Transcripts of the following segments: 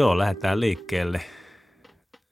joo, lähdetään liikkeelle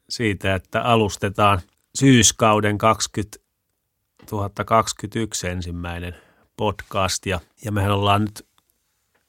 siitä, että alustetaan syyskauden 2021 ensimmäinen podcast. Ja, ja mehän ollaan nyt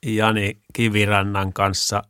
Jani Kivirannan kanssa,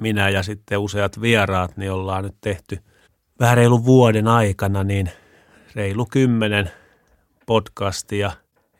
minä ja sitten useat vieraat, niin ollaan nyt tehty vähän reilu vuoden aikana niin reilu kymmenen podcastia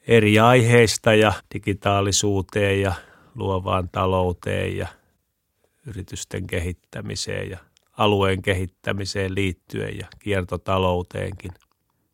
eri aiheista ja digitaalisuuteen ja luovaan talouteen ja yritysten kehittämiseen ja alueen kehittämiseen liittyen ja kiertotalouteenkin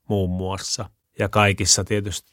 muun muassa. Ja kaikissa tietysti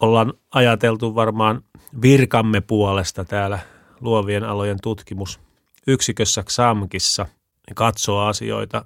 ollaan ajateltu varmaan virkamme puolesta täällä luovien alojen tutkimusyksikössä XAMKissa katsoa asioita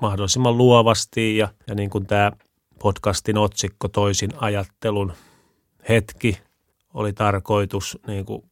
mahdollisimman luovasti ja, ja niin kuin tämä podcastin otsikko Toisin ajattelun hetki oli tarkoitus niin kuin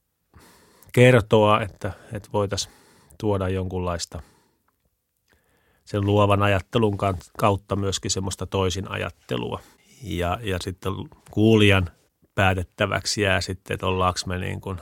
kertoa, että, että voitaisiin tuoda jonkunlaista sen luovan ajattelun kautta myöskin semmoista toisin ajattelua. Ja, ja sitten kuulijan päätettäväksi jää sitten, että ollaanko me niin kuin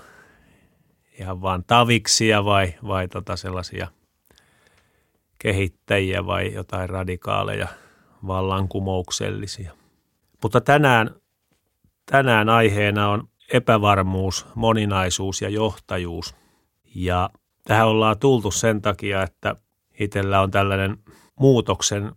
ihan vaan taviksia vai, vai tota sellaisia kehittäjiä vai jotain radikaaleja, vallankumouksellisia. Mutta tänään, tänään aiheena on epävarmuus, moninaisuus ja johtajuus. Ja tähän ollaan tultu sen takia, että itsellä on tällainen muutoksen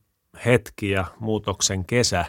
hetki ja muutoksen kesä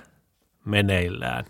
meneillään.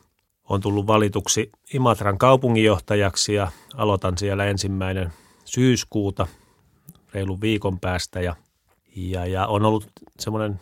On tullut valituksi Imatran kaupunginjohtajaksi ja aloitan siellä ensimmäinen syyskuuta reilun viikon päästä ja, ja, ja on ollut semmoinen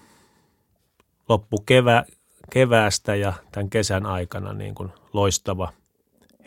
loppu kevä, keväästä ja tämän kesän aikana niin kuin loistava –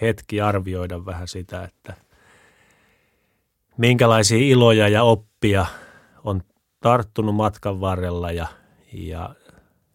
hetki arvioida vähän sitä, että minkälaisia iloja ja oppia on tarttunut matkan varrella ja, ja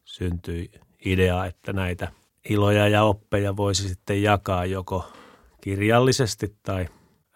syntyi idea, että näitä iloja ja oppeja voisi sitten jakaa joko kirjallisesti tai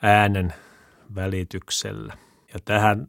äänen välityksellä. Ja tähän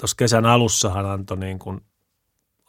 tuossa kesän alussahan antoi niin kuin,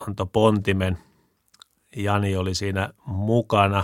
antoi pontimen. Jani oli siinä mukana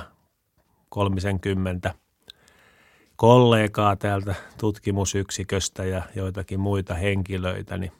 kolmisenkymmentä kollegaa täältä tutkimusyksiköstä ja joitakin muita henkilöitä, niin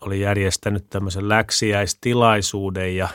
oli järjestänyt tämmöisen läksiäistilaisuuden ja,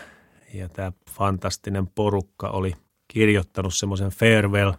ja tämä fantastinen porukka oli kirjoittanut semmoisen Farewell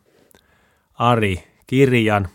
Ari-kirjan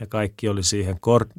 ja kaikki oli siihen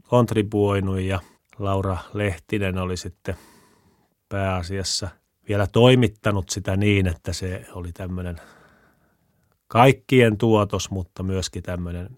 kontribuoinut ja Laura Lehtinen oli sitten pääasiassa vielä toimittanut sitä niin, että se oli tämmöinen kaikkien tuotos, mutta myöskin tämmöinen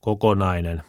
kokonainen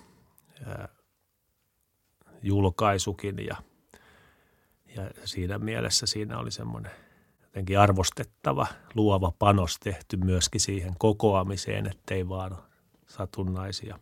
julkaisukin ja, ja siinä mielessä siinä oli semmoinen jotenkin arvostettava luova panos tehty myöskin siihen kokoamiseen, ettei vaan satunnaisia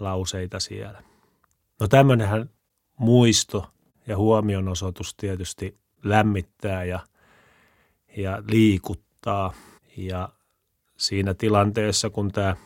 lauseita siellä. No tämmöinenhän muisto ja huomionosoitus tietysti lämmittää ja, ja liikuttaa – ja siinä tilanteessa, kun tämä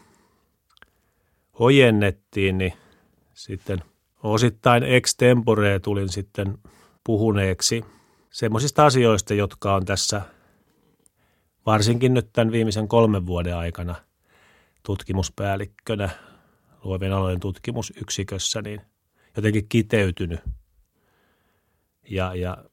ojennettiin, niin sitten osittain extempore tulin sitten puhuneeksi semmoisista asioista, jotka on tässä varsinkin nyt tämän viimeisen kolmen vuoden aikana tutkimuspäällikkönä luovien alojen tutkimusyksikössä, niin jotenkin kiteytynyt. Ja, ja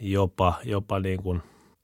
jopa, jopa niin kuin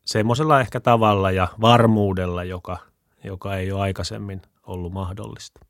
semmoisella ehkä tavalla ja varmuudella, joka, joka ei ole aikaisemmin ollut mahdollista.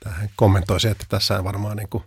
Tähän kommentoisin, että tässä on varmaan niin kuin,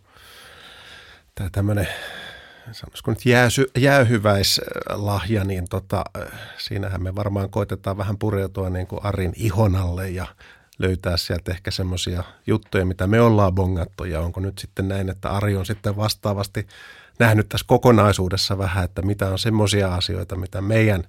tämä tämmöinen sanoisiko nyt jääsy, jäähyväislahja, niin tota, siinähän me varmaan koitetaan vähän pureutua niin kuin Arin ihonalle ja löytää sieltä ehkä semmoisia juttuja, mitä me ollaan bongattu ja onko nyt sitten näin, että Ari on sitten vastaavasti nähnyt tässä kokonaisuudessa vähän, että mitä on semmoisia asioita, mitä meidän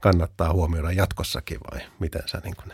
kannattaa huomioida jatkossakin vai miten sä niin kuin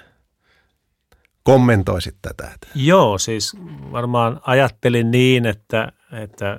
kommentoisit tätä? Joo, siis varmaan ajattelin niin, että, että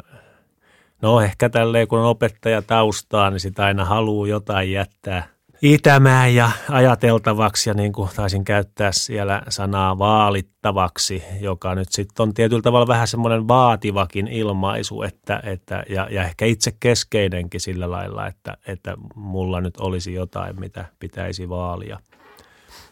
no ehkä tälleen kun on opettaja taustaa, niin sitä aina haluaa jotain jättää – itämään ja ajateltavaksi ja niin kuin taisin käyttää siellä sanaa vaalittavaksi, joka nyt sitten on tietyllä tavalla vähän semmoinen vaativakin ilmaisu että, että, ja, ja ehkä itse keskeinenkin sillä lailla, että, että mulla nyt olisi jotain, mitä pitäisi vaalia.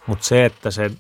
Mutta se, että se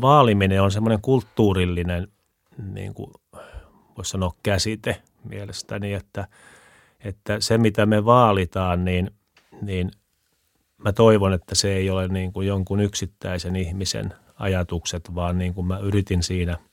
vaaliminen on semmoinen kulttuurillinen niin kuin voisi sanoa käsite mielestäni, että, että se mitä me vaalitaan, niin, niin mä toivon, että se ei ole niin kuin jonkun yksittäisen ihmisen ajatukset, vaan niin kuin mä yritin siinä –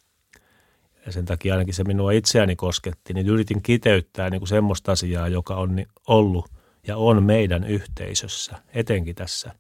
ja sen takia ainakin se minua itseäni kosketti, niin yritin kiteyttää niin kuin semmoista asiaa, joka on ollut ja on meidän yhteisössä, etenkin tässä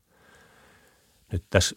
nyt tässä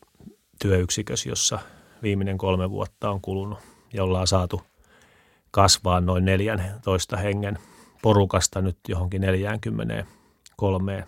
työyksikössä, jossa viimeinen kolme vuotta on kulunut ja ollaan saatu kasvaa noin 14 hengen porukasta nyt johonkin 43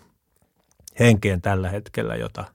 henkeen tällä hetkellä, jota,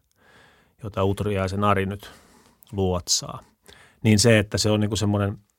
jota Utriaisen Ari nyt luotsaa. Niin se, että se on niin kuin semmoinen –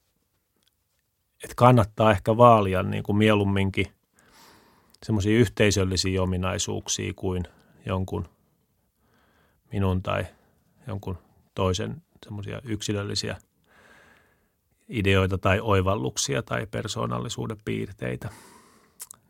että kannattaa ehkä vaalia niin kuin mieluumminkin semmoisia yhteisöllisiä ominaisuuksia kuin jonkun minun tai jonkun toisen semmoisia yksilöllisiä ideoita tai oivalluksia tai persoonallisuuden piirteitä.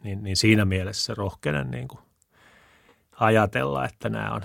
Niin, niin siinä mielessä rohkenen niin kuin ajatella, että nämä on,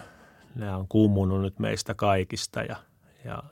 nämä on kuumunut nyt meistä kaikista ja, ja,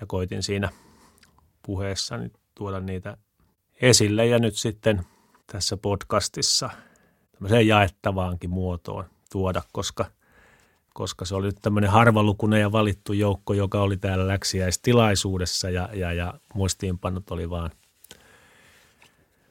ja koitin siinä puheessani tuoda niitä esille ja nyt sitten tässä podcastissa tämmöiseen jaettavaankin muotoon tuoda, koska, koska se oli nyt tämmöinen harvalukunen ja valittu joukko, joka oli täällä läksiäistilaisuudessa ja, ja, ja muistiinpannut oli vaan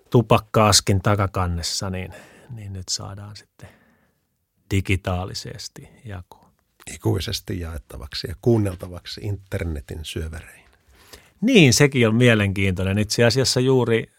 tupakkaaskin takakannessa, niin, niin nyt saadaan sitten digitaalisesti jakoon. Ikuisesti jaettavaksi ja kuunneltavaksi internetin syövereihin. Niin, sekin on mielenkiintoinen. Itse asiassa juuri,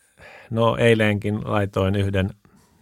no eilenkin laitoin yhden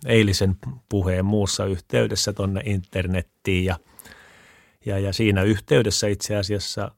eilisen puheen muussa yhteydessä tuonne internettiin ja, ja, ja siinä yhteydessä itse asiassa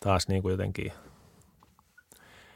taas niin kuin jotenkin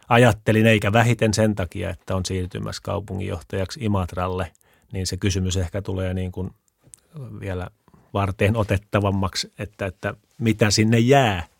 ajattelin, eikä vähiten sen takia, että on siirtymässä kaupunginjohtajaksi Imatralle, niin se kysymys ehkä tulee niin kuin vielä varteen otettavammaksi, että, että mitä sinne jää –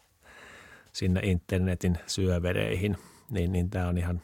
sinne internetin syövereihin, niin, niin tämä on ihan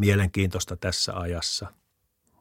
mielenkiintoista tässä ajassa.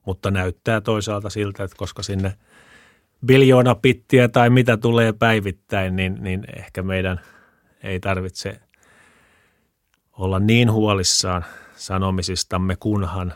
Mutta näyttää toisaalta siltä, että koska sinne biljoona pittiä tai mitä tulee päivittäin, niin, niin ehkä meidän ei tarvitse olla niin huolissaan sanomisistamme, kunhan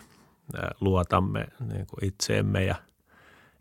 luotamme niin kuin itseemme ja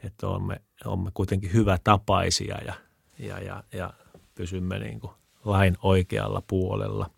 että olemme, olemme kuitenkin hyvä tapaisia ja, ja, ja, ja pysymme niin kuin lain oikealla puolella.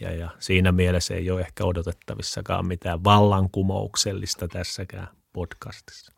Ja, ja siinä mielessä ei ole ehkä odotettavissakaan mitään vallankumouksellista tässäkään podcastissa.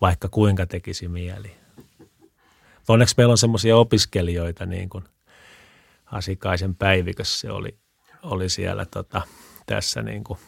Vaikka kuinka tekisi mieli. Onneksi meillä on semmoisia opiskelijoita, niin kuin Asikaisen päivikössä se oli, oli siellä tota, tässä niin kuin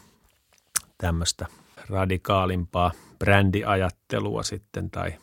tämmöistä radikaalimpaa brändiajattelua sitten tai,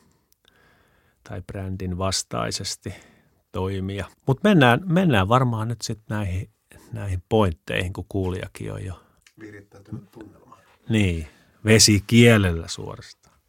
tai brändin vastaisesti – toimia. Mutta mennään, mennään varmaan nyt sitten näihin, näihin pointteihin, kun kuulijakin on jo. Virittäytynyt tunnelma. Niin, vesi kielellä suorastaan.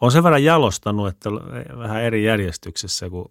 On sen verran jalostanut, että vähän eri järjestyksessä kuin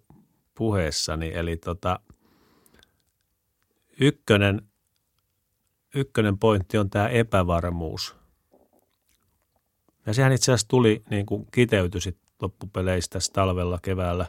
puheessani. Eli tota, ykkönen, ykkönen pointti on tämä epävarmuus. Ja sehän itse asiassa tuli, niin kuin kiteytyi loppupeleistä talvella, keväällä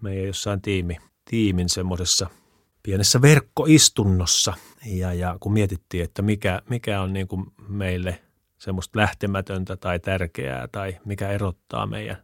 meidän jossain tiimi, tiimin semmoisessa pienessä verkkoistunnossa. Ja, ja kun mietittiin, että mikä, mikä on niin kuin meille semmoista lähtemätöntä tai tärkeää tai mikä erottaa meidän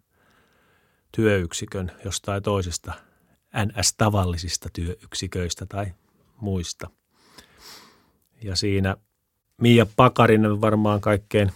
työyksikön jostain toisesta NS-tavallisista työyksiköistä tai muista. Ja siinä Mia Pakarinen varmaan kaikkein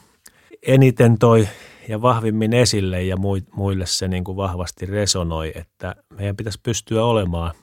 eniten toi ja vahvimmin esille ja muille se niin kuin vahvasti resonoi, että meidän pitäisi pystyä olemaan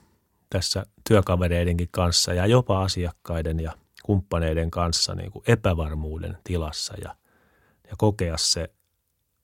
tässä työkavereidenkin kanssa ja jopa asiakkaiden ja kumppaneiden kanssa niin kuin epävarmuuden tilassa ja, ja kokea, se,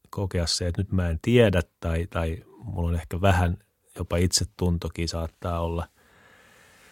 kokea se, että nyt mä en tiedä tai, tai mulla on ehkä vähän jopa itsetuntokin saattaa olla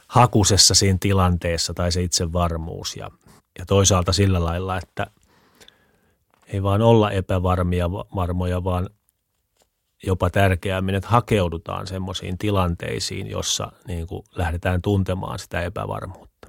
hakusessa siinä tilanteessa tai se itsevarmuus ja, ja toisaalta sillä lailla, että – ei vaan olla epävarmia varmoja, vaan jopa tärkeämmin, että hakeudutaan semmoisiin tilanteisiin, jossa niin kuin lähdetään tuntemaan sitä epävarmuutta.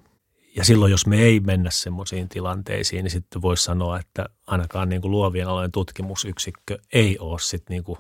Ja silloin, jos me ei mennä semmoisiin tilanteisiin, niin sitten voisi sanoa, että ainakaan niin kuin luovien alojen tutkimusyksikkö ei ole sitten niin kuin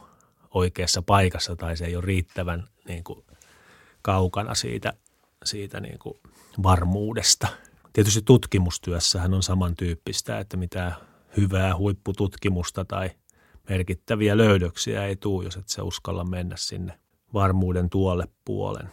oikeassa paikassa tai se ei ole riittävän niin kuin kaukana siitä siitä niin kuin varmuudesta. Tietysti tutkimustyössähän on samantyyppistä, että mitä hyvää huippututkimusta tai merkittäviä löydöksiä ei tule, jos et sä uskalla mennä sinne varmuuden tuolle puolen.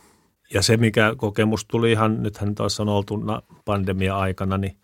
Ja se, mikä kokemus tuli ihan, nythän taas on oltu pandemia-aikana, niin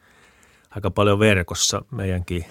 aika paljon verkossa meidänkin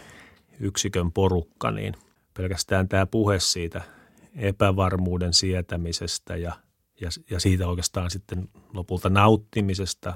yksikön porukka, niin pelkästään tämä puhe siitä epävarmuuden sietämisestä ja, ja, ja siitä oikeastaan sitten lopulta nauttimisesta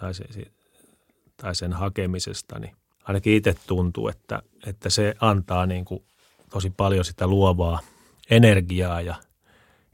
tai, se, tai sen hakemisesta, niin ainakin itse tuntuu, että, että se antaa niin kuin tosi paljon sitä luovaa energiaa ja,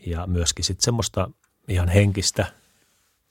ja myöskin sitten semmoista ihan henkistä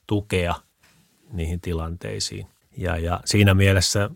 tukea niihin tilanteisiin. Ja, ja siinä mielessä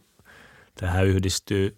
tähän yhdistyy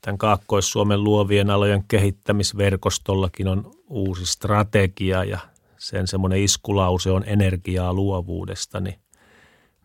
tämän Kaakkois-Suomen luovien alojen kehittämisverkostollakin on uusi strategia ja sen semmoinen iskulause on energiaa luovuudesta, niin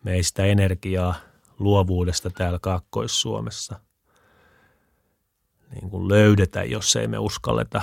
meistä energiaa luovuudesta täällä Kaakkois-Suomessa niin kuin löydetä, jos ei me uskalleta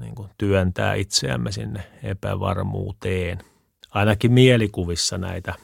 niin kuin työntää itseämme sinne epävarmuuteen. Ainakin mielikuvissa näitä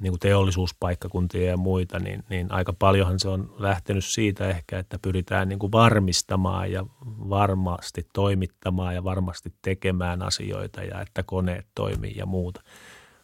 niin kuin teollisuuspaikkakuntia ja muita, niin, niin aika paljonhan se on lähtenyt siitä ehkä, että pyritään niin kuin varmistamaan ja varmasti toimittamaan ja varmasti tekemään asioita ja että koneet toimii ja muuta.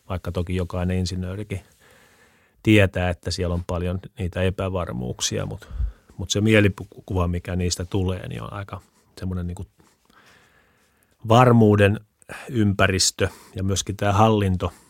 Vaikka toki jokainen insinöörikin tietää, että siellä on paljon niitä epävarmuuksia, mutta, mutta se mielikuva, mikä niistä tulee, niin on aika semmoinen niin kuin varmuuden ympäristö ja myöskin tämä hallinto –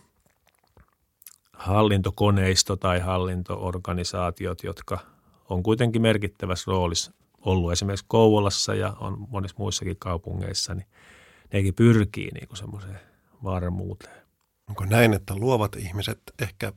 hallintokoneisto tai hallintoorganisaatiot, jotka on kuitenkin merkittävässä roolissa ollut esimerkiksi Kouvolassa ja on monissa muissakin kaupungeissa, niin nekin pyrkii niin semmoiseen varmuuteen. Onko näin, että luovat ihmiset ehkä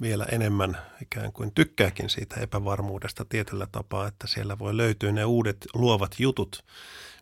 vielä enemmän ikään kuin tykkääkin siitä epävarmuudesta tietyllä tapaa, että siellä voi löytyä ne uudet luovat jutut,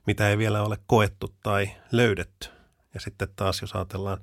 mitä ei vielä ole koettu tai löydetty. Ja sitten taas, jos ajatellaan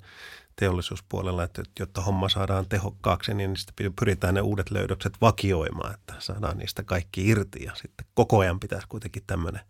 teollisuuspuolella, että jotta homma saadaan tehokkaaksi, niin sitten pyritään ne uudet löydökset vakioimaan, että saadaan niistä kaikki irti. Ja sitten koko ajan pitäisi kuitenkin tämmöinen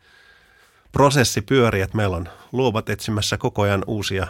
prosessi pyöriä, että meillä on luovat etsimässä koko ajan uusia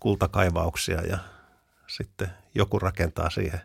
kultakaivauksia ja sitten joku rakentaa siihen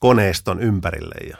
koneiston ympärille. Ja.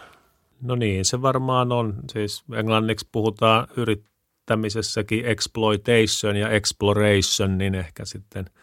No niin, se varmaan on. Siis englanniksi puhutaan yrittämisessäkin exploitation ja exploration, niin ehkä sitten –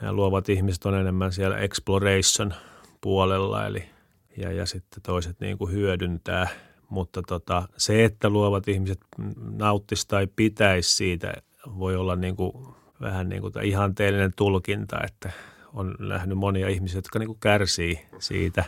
nämä luovat ihmiset on enemmän siellä exploration puolella, eli ja, ja sitten toiset niin kuin hyödyntää. Mutta tota, se, että luovat ihmiset nauttisi tai pitäisi siitä, voi olla niin kuin, vähän niin kuin ihanteellinen tulkinta, että on nähnyt monia ihmisiä, jotka niin kuin kärsii siitä.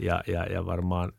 Ja, ja, ja varmaan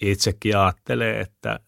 itsekin ajattelee, että,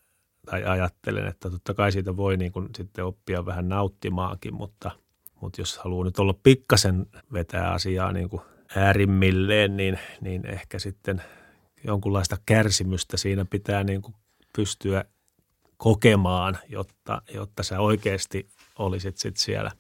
tai ajattelen, että totta kai siitä voi niin kuin sitten oppia vähän nauttimaankin, mutta – mutta jos haluaa nyt olla pikkasen vetää asiaa niin kuin äärimmilleen, niin, niin ehkä sitten jonkunlaista kärsimystä siinä pitää niin kuin pystyä kokemaan, jotta, jotta sä oikeasti olisit sit siellä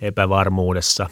epävarmuudessa.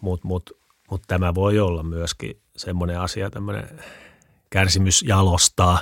Mutta mut, mut tämä voi olla myöskin semmoinen asia, tämmöinen kärsimys jalostaa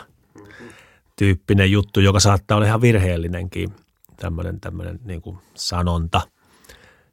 tyyppinen juttu, joka saattaa olla ihan virheellinenkin tämmöinen, tämmöinen niin kuin sanonta –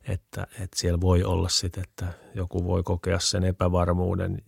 että, että siellä voi olla sitten, että joku voi kokea sen epävarmuuden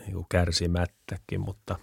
niin kuin kärsimättäkin, mutta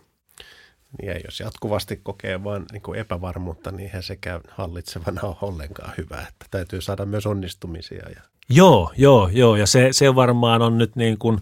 niin ja jos jatkuvasti kokee vain niin epävarmuutta, niin eihän sekään hallitsevana ole ollenkaan hyvä. Että täytyy saada myös onnistumisia. Ja... Joo, joo, joo. Ja se, se varmaan on nyt niin kuin,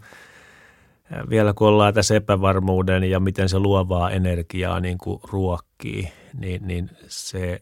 vielä kun ollaan tässä epävarmuuden ja miten se luovaa energiaa niin kuin ruokkii, niin, niin se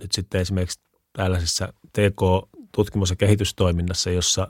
nyt sitten esimerkiksi tällaisessa TK tutkimus- ja kehitystoiminnassa, jossa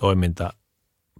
toiminta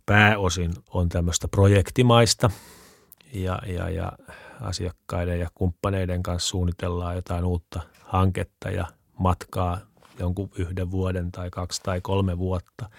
pääosin on tämmöistä projektimaista ja, ja, ja asiakkaiden ja kumppaneiden kanssa suunnitellaan jotain uutta hanketta ja matkaa jonkun yhden vuoden tai kaksi tai kolme vuotta.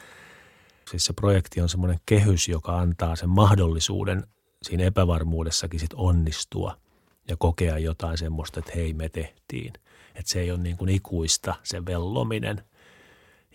Siis se projekti on semmoinen kehys, joka antaa sen mahdollisuuden siinä epävarmuudessakin sit onnistua ja kokea jotain semmoista, että hei me tehtiin. Että se ei ole niin kuin ikuista se vellominen,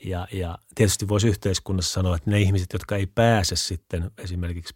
ja, ja tietysti voisi yhteiskunnassa sanoa, että ne ihmiset, jotka ei pääse sitten esimerkiksi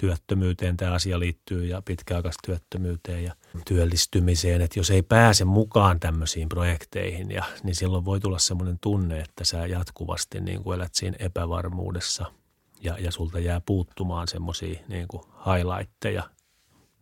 työttömyyteen tämä asia liittyy ja pitkäaikaistyöttömyyteen ja työllistymiseen, että jos ei pääse mukaan tämmöisiin projekteihin, ja, niin silloin voi tulla semmoinen tunne, että sä jatkuvasti niin kuin elät siinä epävarmuudessa ja, ja sulta jää puuttumaan semmoisia niin kuin highlightteja.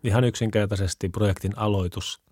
Ihan yksinkertaisesti projektin aloitus,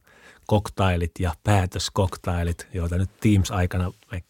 koktailit ja päätöskoktailit, joita nyt Teams-aikana me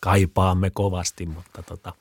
kaipaamme kovasti, mutta tota,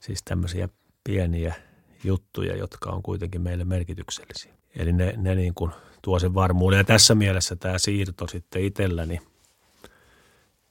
siis tämmöisiä pieniä juttuja, jotka on kuitenkin meille merkityksellisiä. Eli ne, ne niin kuin tuo sen varmuuden. Ja tässä mielessä tämä siirto sitten itselläni,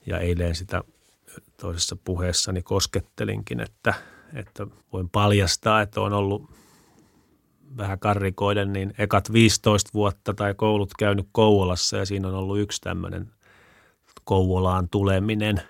ja eilen sitä toisessa puheessani koskettelinkin, että, että voin paljastaa, että on ollut vähän karrikoiden, niin ekat 15 vuotta tai koulut käynyt Kouvolassa ja siinä on ollut yksi tämmöinen Kouvolaan tuleminen.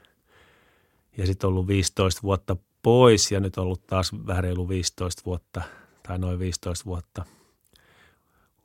Ja sitten ollut 15 vuotta pois ja nyt ollut taas vähän reilu 15 vuotta tai noin 15 vuotta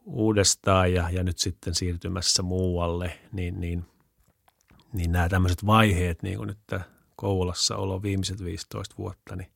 uudestaan ja, ja nyt sitten siirtymässä muualle, niin, niin, niin nämä tämmöiset vaiheet, niin kuin nyt Kouvolassa olo viimeiset 15 vuotta, niin,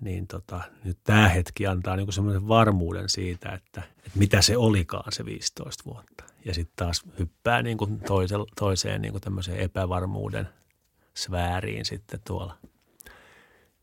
niin tota, nyt tämä hetki antaa niin semmoisen varmuuden siitä, että, että mitä se olikaan se 15 vuotta. Ja sitten taas hyppää niin kuin toiseen, toiseen niin kuin tämmöiseen epävarmuuden sfääriin sitten tuolla –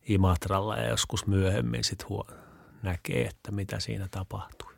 Imatralla ja joskus myöhemmin sitten huo- näkee, että mitä siinä tapahtui.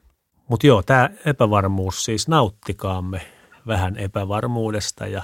Mutta joo, tämä epävarmuus siis nauttikaamme vähän epävarmuudesta ja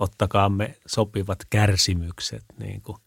ottakaamme sopivat kärsimykset niin kuin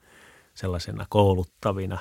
sellaisena kouluttavina,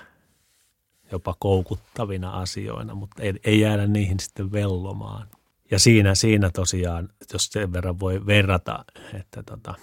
jopa koukuttavina asioina, mutta ei, ei jäädä niihin sitten vellomaan. Ja siinä, siinä tosiaan, jos sen verran voi verrata, että tota,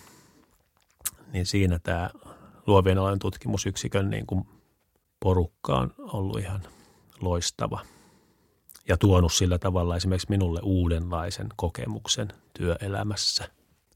niin siinä tämä luovien alojen tutkimusyksikön niin kuin porukka on ollut ihan loistava ja tuonut sillä tavalla esimerkiksi minulle uudenlaisen kokemuksen työelämässä,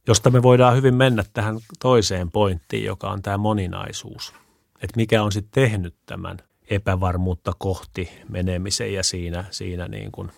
josta me voidaan hyvin mennä tähän toiseen pointtiin, joka on tämä moninaisuus. Että mikä on sitten tehnyt tämän epävarmuutta kohti menemisen ja siinä, siinä niin kuin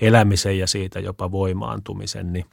elämisen ja siitä jopa voimaantumisen, niin,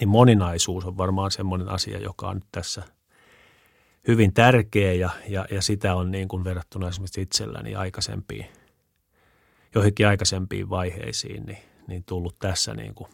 niin moninaisuus on varmaan semmoinen asia, joka on nyt tässä – hyvin tärkeä ja, ja, ja sitä on niin kuin verrattuna esimerkiksi itselläni aikaisempiin, joihinkin aikaisempiin vaiheisiin, niin, niin tullut tässä niin kuin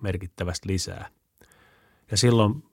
merkittävästi lisää. Ja silloin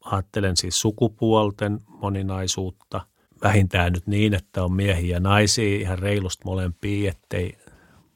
ajattelen siis sukupuolten moninaisuutta, vähintään nyt niin, että on miehiä ja naisia ihan reilusti molempia, ettei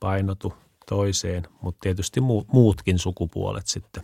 painotu toiseen, mutta tietysti muutkin sukupuolet sitten.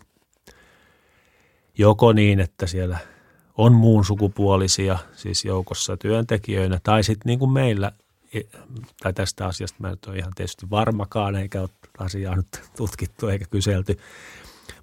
Joko niin, että siellä – on muun sukupuolisia siis joukossa työntekijöinä, tai sitten niin kuin meillä, tai tästä asiasta mä nyt ole ihan tietysti varmakaan, eikä ole asiaa nyt tutkittu eikä kyselty,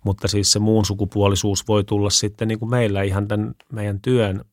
mutta siis se muun sukupuolisuus voi tulla sitten niin kuin meillä ihan tämän meidän työn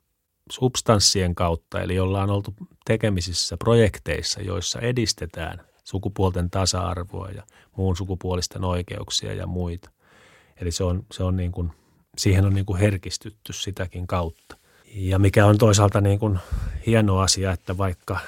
substanssien kautta, eli ollaan oltu tekemisissä projekteissa, joissa edistetään sukupuolten tasa-arvoa ja muun sukupuolisten oikeuksia ja muita. Eli se on, se on niin kuin – siihen on niin kuin herkistytty sitäkin kautta. Ja mikä on toisaalta niin kuin hieno asia, että vaikka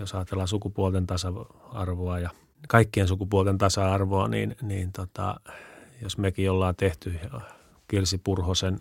jos ajatellaan sukupuolten tasa-arvoa ja kaikkien sukupuolten tasa-arvoa, niin, niin tota, jos mekin ollaan tehty Kirsi Purhosen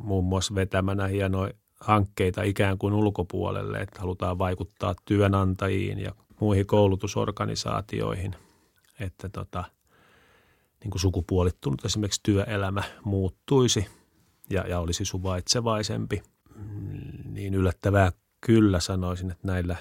muun muassa vetämänä hienoja hankkeita ikään kuin ulkopuolelle, että halutaan vaikuttaa työnantajiin ja muihin koulutusorganisaatioihin, että tota – niin kuin sukupuolittunut esimerkiksi työelämä muuttuisi ja, ja olisi suvaitsevaisempi, mm, niin yllättävää kyllä sanoisin, että näillä,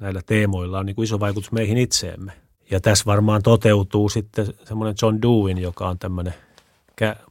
näillä teemoilla on niin kuin iso vaikutus meihin itseemme. Ja tässä varmaan toteutuu sitten semmoinen John Dewin, joka on tämmöinen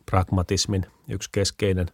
pragmatismin yksi keskeinen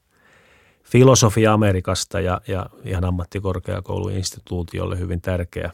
filosofia Amerikasta ja, ja ihan ammattikorkeakouluinstituutiolle hyvin tärkeä,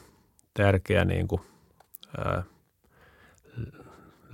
tärkeä niin kuin, ää,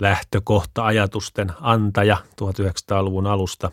lähtökohta-ajatusten antaja 1900-luvun alusta,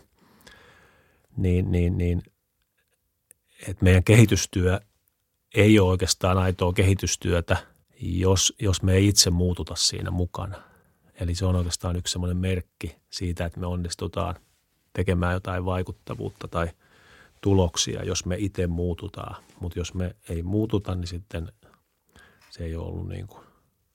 niin, niin, niin että meidän kehitystyö ei ole oikeastaan aitoa kehitystyötä, jos, jos me ei itse muututa siinä mukana. Eli se on oikeastaan yksi semmoinen merkki siitä, että me onnistutaan tekemään jotain vaikuttavuutta tai tuloksia, jos me itse muututaan. Mutta jos me ei muututa, niin sitten se ei ole ollut niin kuin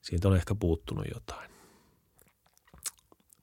siitä on ehkä puuttunut jotain.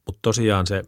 Mutta tosiaan se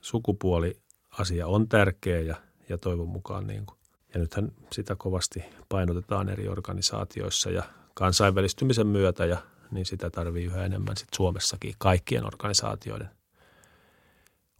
sukupuoliasia on tärkeä ja, ja toivon mukaan niin kuin Ja nythän sitä kovasti painotetaan eri organisaatioissa ja kansainvälistymisen myötä ja niin sitä tarvii yhä enemmän sit Suomessakin kaikkien organisaatioiden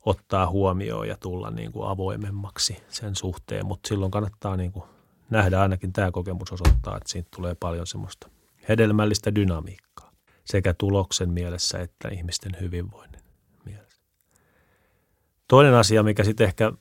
ottaa huomioon ja tulla niin kuin avoimemmaksi sen suhteen, mutta silloin kannattaa niin kuin nähdä ainakin tämä kokemus osoittaa, että siitä tulee paljon semmoista hedelmällistä dynamiikkaa sekä tuloksen mielessä että ihmisten hyvinvoinnin mielessä. Toinen asia, mikä sitten ehkä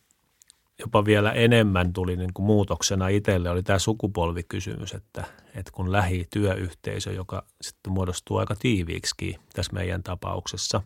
jopa vielä enemmän tuli niin kuin muutoksena itselle, oli tämä sukupolvikysymys, että, että kun lähityöyhteisö, joka sitten muodostuu aika tiiviiksi tässä meidän tapauksessa,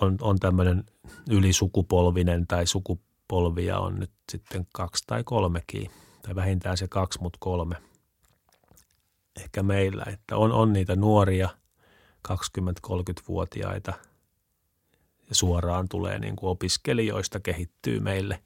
on, on tämmöinen ylisukupolvinen tai sukupolvia on nyt sitten kaksi tai kolmekin, tai vähintään se kaksi, mutta kolme ehkä meillä, että on, on niitä nuoria 20-30-vuotiaita – ja suoraan tulee niin kuin opiskelijoista kehittyy meille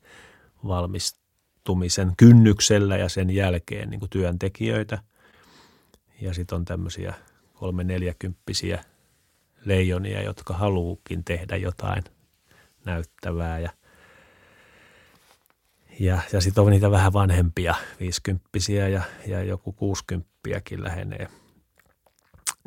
valmistumisen kynnyksellä ja sen jälkeen niin kuin työntekijöitä. Ja sitten on tämmöisiä kolme neljäkymppisiä leijonia, jotka haluukin tehdä jotain näyttävää ja ja, ja sitten on niitä vähän vanhempia, viisikymppisiä ja, ja joku kuusikymppiäkin lähenee –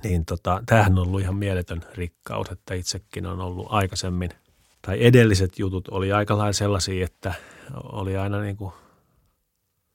niin tota, tämähän on ollut ihan mieletön rikkaus, että itsekin on ollut aikaisemmin, tai edelliset jutut oli aika lailla sellaisia, että oli aina niin kuin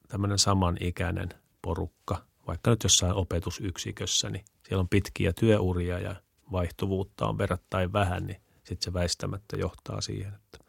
tämmöinen samanikäinen porukka, vaikka nyt jossain opetusyksikössä, niin siellä on pitkiä työuria ja vaihtuvuutta on verrattain vähän, niin sitten se väistämättä johtaa siihen, että,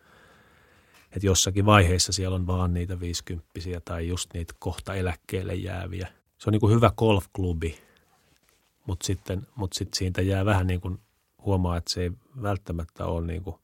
että jossakin vaiheessa siellä on vaan niitä viisikymppisiä tai just niitä kohta eläkkeelle jääviä. Se on niin kuin hyvä golfklubi, mutta sitten, mut sitten siitä jää vähän niin kuin huomaa, että se ei välttämättä ole niin kuin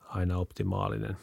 aina optimaalinen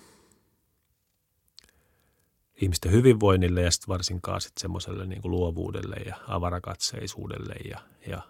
ihmisten hyvinvoinnille ja sitten varsinkaan sitten semmoiselle niin luovuudelle ja avarakatseisuudelle ja, ja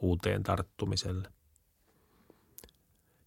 uuteen tarttumiselle.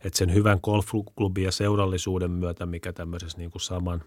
Et sen hyvän golfklubin ja seurallisuuden myötä, mikä tämmöisessä niin kuin saman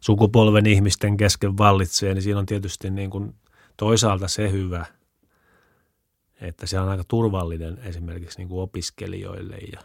sukupolven ihmisten kesken vallitsee, niin siinä on tietysti niin kuin toisaalta se hyvä – että se on aika turvallinen esimerkiksi niin kuin opiskelijoille ja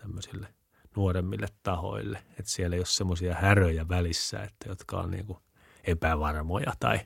tämmöisille nuoremmille tahoille, että siellä ei ole semmoisia häröjä välissä, että jotka on niin kuin epävarmoja tai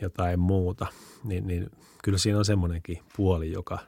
jotain muuta, niin, niin kyllä siinä on semmoinenkin puoli, joka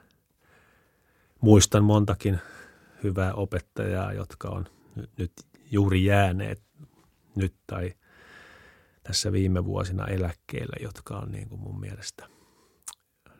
muistan montakin hyvää opettajaa, jotka on nyt juuri jääneet nyt tai tässä viime vuosina eläkkeellä, jotka on niin kuin mun mielestä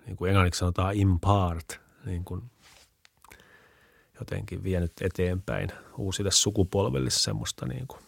niin kuin englanniksi sanotaan impart, niin kuin jotenkin vienyt eteenpäin uusille sukupolville semmoista, niin kuin,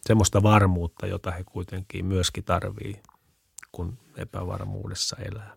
semmoista varmuutta, jota he kuitenkin myöskin tarvii, kun epävarmuudessa elää.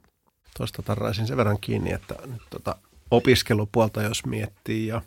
Tuosta tarraisin sen verran kiinni, että nyt tota opiskelupuolta jos miettii ja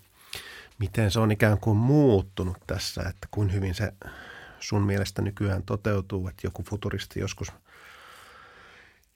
miten se on ikään kuin muuttunut tässä, että kuin hyvin se sun mielestä nykyään toteutuu, että joku futuristi joskus –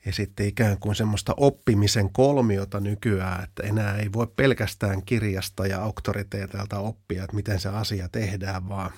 ja sitten ikään kuin semmoista oppimisen kolmiota nykyään, että enää ei voi pelkästään kirjasta ja auktoriteeteilta oppia, että miten se asia tehdään, vaan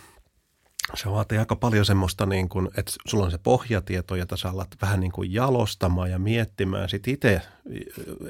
se vaatii aika paljon semmoista, niin kuin, että sulla on se pohjatieto, jota sä alat vähän niin kuin jalostamaan ja miettimään sit itse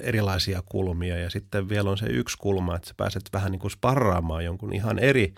erilaisia kulmia. Ja sitten vielä on se yksi kulma, että sä pääset vähän niin kuin sparraamaan jonkun ihan eri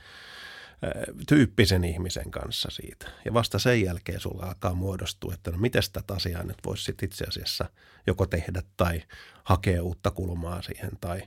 tyyppisen ihmisen kanssa siitä. Ja vasta sen jälkeen sulla alkaa muodostua, että no miten tätä asiaa nyt voisi sit itse asiassa joko tehdä tai hakea uutta kulmaa siihen tai,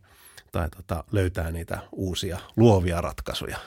tai tota, löytää niitä uusia luovia ratkaisuja.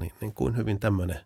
Niin, niin kuin hyvin tämmöinen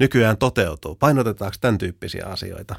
nykyään toteutuu. Painotetaanko tämän tyyppisiä asioita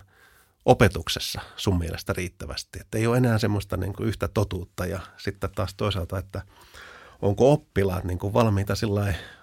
opetuksessa sun mielestä riittävästi? Että ei ole enää semmoista niin kuin yhtä totuutta ja sitten taas toisaalta, että – onko oppilaat niin kuin valmiita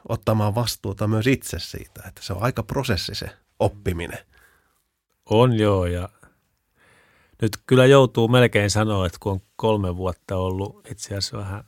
ottamaan vastuuta myös itse siitä, että se on aika prosessi se oppiminen. On joo ja nyt kyllä joutuu melkein sanoa, että kun on kolme vuotta ollut itse asiassa vähän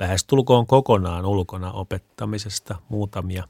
lähestulkoon kokonaan ulkona opettamisesta muutamia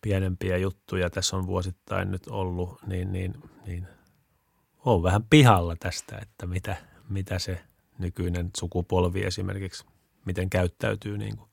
pienempiä juttuja tässä on vuosittain nyt ollut, niin, niin, niin on vähän pihalla tästä, että mitä, mitä se nykyinen sukupolvi esimerkiksi, miten käyttäytyy niin kuin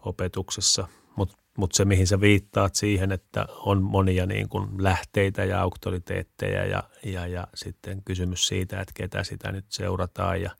opetuksessa. Mutta mut se, mihin sä viittaat siihen, että on monia niin kuin lähteitä ja auktoriteetteja ja, ja, ja sitten kysymys siitä, että ketä sitä nyt seurataan ja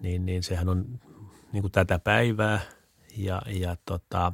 niin, niin sehän on niin kuin tätä päivää ja, ja tota,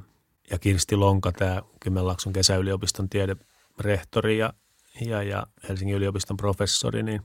ja Kirsti Lonka, tämä Kymenlaakson kesäyliopiston tiederehtori ja, ja, ja Helsingin yliopiston professori, niin,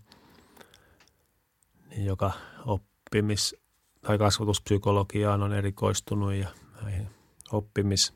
niin joka oppimis- tai kasvatuspsykologiaan on erikoistunut ja näihin oppimis,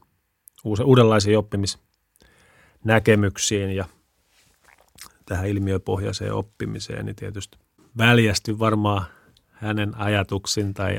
uudenlaisiin oppimisnäkemyksiin ja tähän ilmiöpohjaiseen oppimiseen, niin tietysti väljästy varmaan hänen ajatuksin tai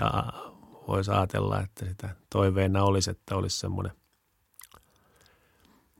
voisi ajatella, että sitä toiveena olisi, että olisi semmoinen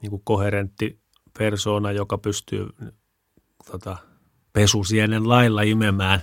niin kuin koherentti persoona, joka pystyy tota, pesusienen lailla imemään,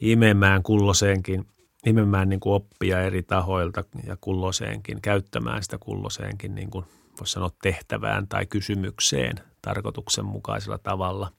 imemään kulloseenkin, imemään niin kuin oppia eri tahoilta ja kulloseenkin, käyttämään sitä kulloseenkin niin kuin voisi sanoa tehtävään tai kysymykseen tarkoituksenmukaisella tavalla.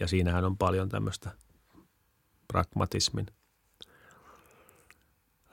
Ja siinähän on paljon tämmöistä pragmatismin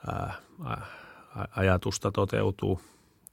ää, ajatusta toteutuu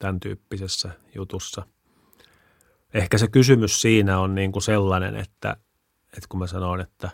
tämän tyyppisessä jutussa. Ehkä se kysymys siinä on niin kuin sellainen, että, että kun mä sanon, että,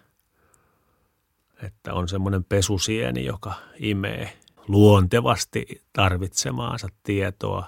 että on semmoinen pesusieni, joka imee luontevasti tarvitsemaansa tietoa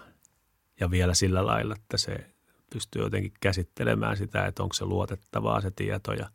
ja vielä sillä lailla, että se pystyy jotenkin käsittelemään sitä, että onko se luotettavaa se tieto ja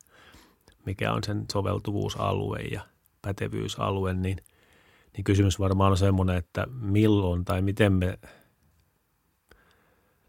mikä on sen soveltuvuusalue ja pätevyysalue, niin, niin kysymys varmaan on semmoinen, että milloin tai miten me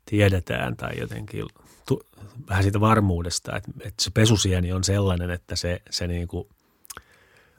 tiedetään tai jotenkin tu, vähän siitä varmuudesta, että, että se pesusieni on sellainen, että se, se niin kuin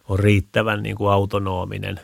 on riittävän niin kuin autonominen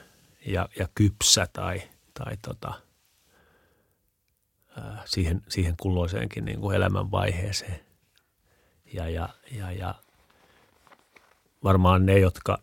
ja, ja kypsä tai, tai tota, ää, siihen, siihen kulloiseenkin niin kuin elämänvaiheeseen. Ja, ja, ja, ja varmaan ne, jotka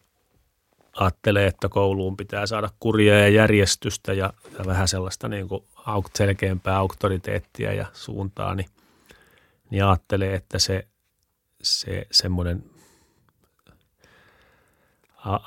ajattelee, että kouluun pitää saada kurjaa ja järjestystä ja, ja vähän sellaista niin kuin selkeämpää auktoriteettia ja suuntaa, niin, niin ajattelee, että se, se semmoinen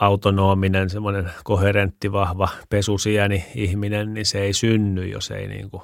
autonominen, semmoinen koherentti, vahva pesusieni ihminen, niin se ei synny, jos ei niin kuin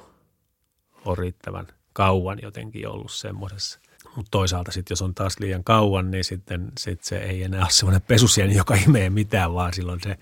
ole riittävän kauan jotenkin ollut semmoisessa mutta toisaalta sitten, jos on taas liian kauan, niin sitten sit se ei enää ole semmoinen pesusieni, joka imee mitään, vaan silloin se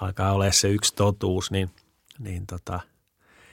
alkaa olla se yksi totuus. Niin, niin tota,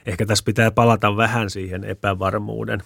ehkä tässä pitää palata vähän siihen epävarmuuden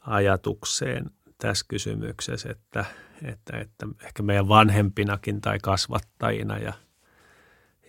ajatukseen tässä kysymyksessä, että, että, että ehkä meidän vanhempinakin tai kasvattajina ja,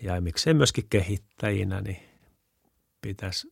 ja miksei myöskin kehittäjinä, niin pitäisi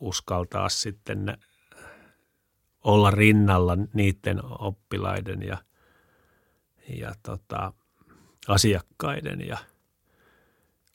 uskaltaa sitten olla rinnalla niiden oppilaiden ja, ja tota, asiakkaiden ja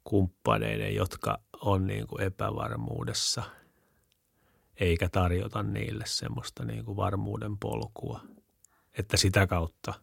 kumppaneiden, jotka on niin kuin epävarmuudessa, eikä tarjota niille semmoista niin kuin varmuuden polkua, että sitä kautta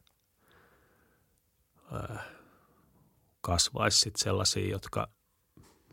kasvaisi sit sellaisia, jotka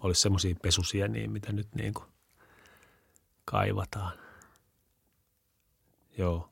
olisi semmoisia pesusia, niin mitä nyt niin kuin kaivataan. Joo.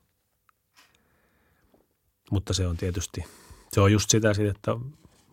Mutta se on tietysti, se on just sitä, että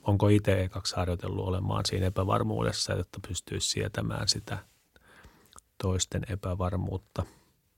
onko itse ekaksi harjoitellut olemaan siinä epävarmuudessa, jotta pystyisi sietämään sitä toisten epävarmuutta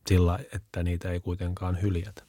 sillä, että niitä ei kuitenkaan hyljätä.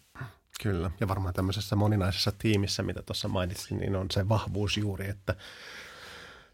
Kyllä, ja varmaan tämmöisessä moninaisessa tiimissä, mitä tuossa mainitsin, niin on se vahvuus juuri, että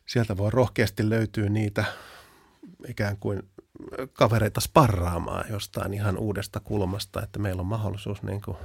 sieltä voi rohkeasti löytyä niitä ikään kuin kavereita sparraamaan jostain ihan uudesta kulmasta, että meillä on mahdollisuus niin kuin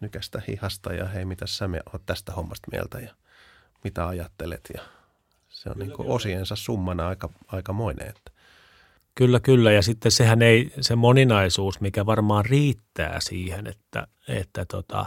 nykästä hihasta ja hei, mitä sä oot tästä hommasta mieltä ja mitä ajattelet ja se on kyllä, niin kuin osiensa summana aika, aikamoinen. Että. Kyllä, kyllä. Ja sitten sehän ei, se moninaisuus, mikä varmaan riittää siihen, että, että tota,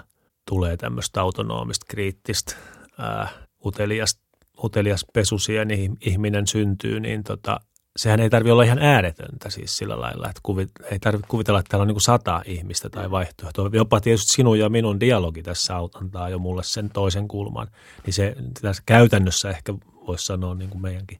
tulee tämmöistä autonomista, kriittistä, ää, utelias, utelias pesusieni ihminen syntyy, niin tota, sehän ei tarvitse olla ihan ääretöntä siis sillä lailla, että kuvit, ei tarvitse kuvitella, että täällä on niin kuin sata ihmistä tai vaihtoehtoa. Jopa tietysti sinun ja minun dialogi tässä antaa jo mulle sen toisen kulman. Niin se tässä käytännössä ehkä voisi sanoa niin kuin meidänkin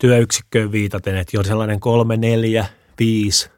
työyksikköön viitaten, että jo sellainen kolme, neljä, viisi,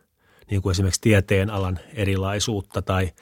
niin kuin esimerkiksi tieteen alan erilaisuutta tai –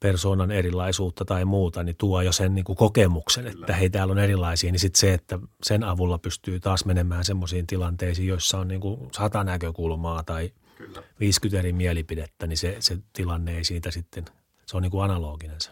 persoonan erilaisuutta tai muuta, niin tuo jo sen niin kuin kokemuksen, Kyllä. että hei täällä on erilaisia, niin sitten se, että sen avulla pystyy taas menemään semmoisiin tilanteisiin, joissa on niin kuin sata näkökulmaa tai Kyllä. 50 eri mielipidettä, niin se, se tilanne ei siitä sitten, se on niin kuin analoginen se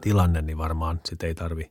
tilanne, niin varmaan sitten ei tarvi,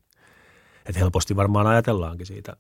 että helposti varmaan ajatellaankin siitä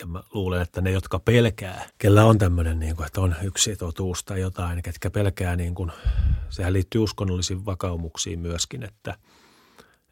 ja mä luulen, että ne, jotka pelkää, kellä on tämmöinen, niin kuin, että on yksi totuus tai jotain, niin ketkä pelkää, niin kuin, sehän liittyy uskonnollisiin vakaumuksiin myöskin, että,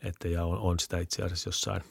että ja on, on sitä itse asiassa jossain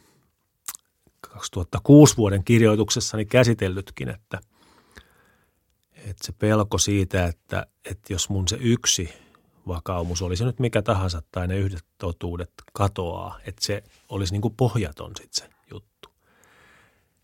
2006 vuoden kirjoituksessani käsitellytkin, että, että se pelko siitä, että, että jos mun se yksi vakaumus, oli se nyt mikä tahansa tai ne yhdet totuudet katoaa, että se olisi niin kuin pohjaton sitten se.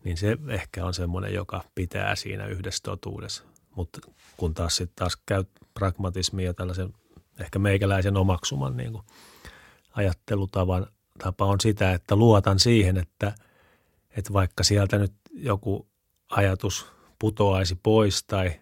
Niin se ehkä on semmoinen, joka pitää siinä yhdessä totuudessa. Mutta kun taas sitten taas käy pragmatismia ja tällaisen ehkä meikäläisen omaksuman niin kuin ajattelutavan tapa on sitä, että luotan siihen, että, että vaikka sieltä nyt joku ajatus putoaisi pois tai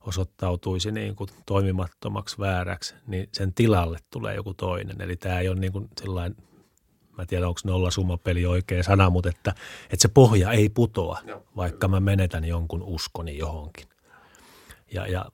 osoittautuisi niin kuin toimimattomaksi, vääräksi, niin sen tilalle tulee joku toinen. Eli tämä ei ole niin kuin mä tiedän onko nollasummapeli oikea sana, mutta että, että se pohja ei putoa, no, vaikka mä menetän jonkun uskoni johonkin. Ja, ja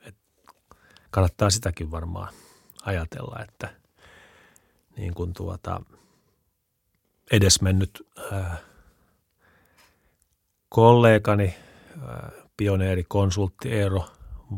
et, kannattaa sitäkin varmaan ajatella, että niin kuin tuota, edesmennyt ää, kollegani ää, pioneerikonsultti Eero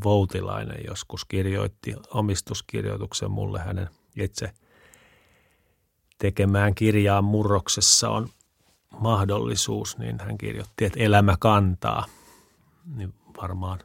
Voutilainen joskus kirjoitti omistuskirjoituksen mulle hänen itse tekemään kirjaan murroksessa on mahdollisuus, niin hän kirjoitti, että elämä kantaa. Niin varmaan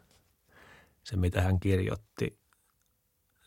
se, mitä hän kirjoitti,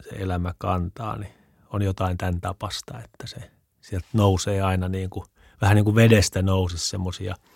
se elämä kantaa, niin on jotain tämän tapasta, että se sieltä nousee aina niin kuin, vähän niin kuin vedestä nousisi semmoisia –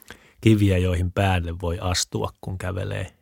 kiviä, joihin päälle voi astua, kun kävelee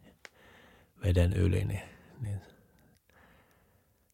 veden yli, niin, niin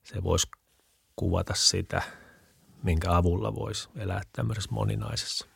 se voisi kuvata sitä, minkä avulla voisi elää tämmöisessä moninaisessa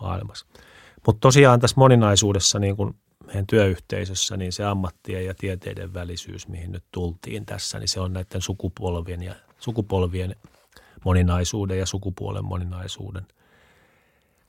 maailmassa. Mutta tosiaan tässä moninaisuudessa, niin kuin meidän työyhteisössä, niin se ammattien ja tieteiden välisyys, mihin nyt tultiin tässä, niin se on näiden sukupolvien ja sukupolvien moninaisuuden ja sukupuolen moninaisuuden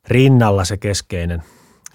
rinnalla se keskeinen –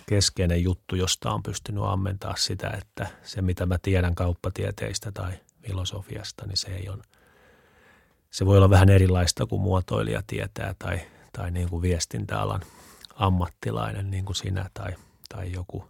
keskeinen juttu, josta on pystynyt ammentaa sitä, että se mitä mä tiedän kauppatieteistä tai filosofiasta, niin se ei ole, se voi olla vähän erilaista kuin muotoilija tietää tai, tai niin kuin viestintäalan ammattilainen niin kuin sinä tai, tai joku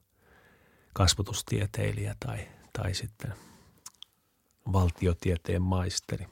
kasvatustieteilijä tai, tai sitten valtiotieteen maisteri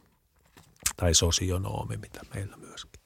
tai sosionoomi, mitä meillä myöskin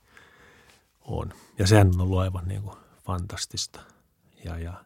on. Ja sehän on ollut aivan niin kuin fantastista – ja, ja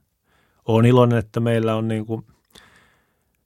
olen iloinen, että meillä on niin kuin,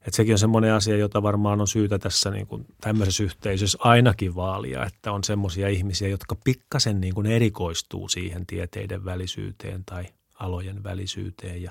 että sekin on semmoinen asia, jota varmaan on syytä tässä niin kuin tämmöisessä yhteisössä ainakin vaalia, että on semmoisia ihmisiä, jotka pikkasen niin kuin erikoistuu siihen tieteiden välisyyteen tai alojen välisyyteen ja,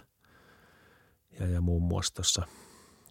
ja, ja muun muassa tuossa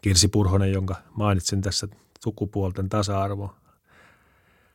Kirsi Purhonen, jonka mainitsin tässä sukupuolten tasa-arvo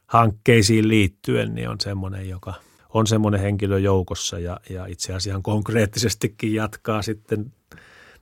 hankkeisiin liittyen, niin on semmoinen, joka – on semmoinen henkilö joukossa ja, ja itse asiassa konkreettisestikin jatkaa sitten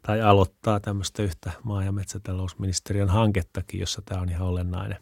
tai aloittaa tämmöistä yhtä maa- ja metsätalousministeriön hankettakin, jossa tämä on ihan olennainen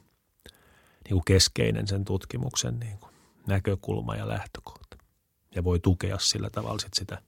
niin kuin keskeinen sen tutkimuksen niin kuin näkökulma ja lähtökohta. Ja voi tukea sillä tavalla sit sitä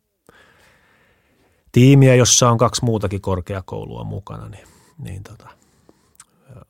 tiimiä, jossa on kaksi muutakin korkeakoulua mukana, niin, niin tota,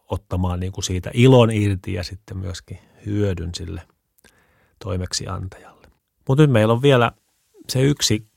ottamaan niin kuin siitä ilon irti ja sitten myöskin hyödyn sille – toimeksiantajalle. Mutta nyt meillä on vielä se yksi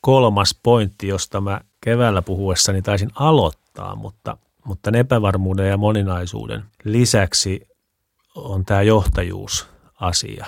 kolmas pointti, josta mä keväällä puhuessani taisin aloittaa, mutta, mutta epävarmuuden ja moninaisuuden lisäksi on tämä johtajuusasia.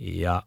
Ja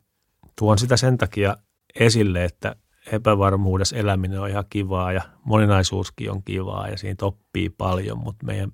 tuon sitä sen takia esille, että epävarmuudessa eläminen on ihan kivaa ja moninaisuuskin on kivaa ja siitä oppii paljon, mutta meidän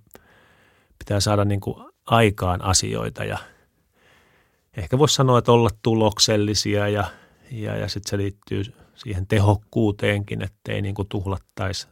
pitää saada niin kuin aikaan asioita ja ehkä voisi sanoa, että olla tuloksellisia ja, ja, ja sitten se liittyy siihen tehokkuuteenkin, ettei niin kuin tuhlattaisi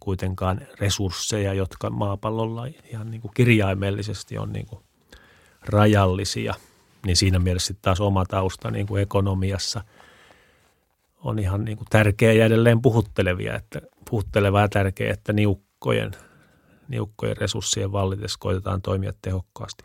kuitenkaan resursseja, jotka maapallolla ihan niin kuin kirjaimellisesti on niin kuin rajallisia. Niin siinä mielessä taas oma tausta niin kuin ekonomiassa on ihan niin kuin tärkeä ja edelleen puhuttelevia, että puhuttelevaa tärkeää, että niukkojen, niukkojen resurssien vallitessa koitetaan toimia tehokkaasti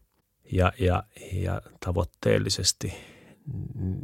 ja, ja, ja tavoitteellisesti,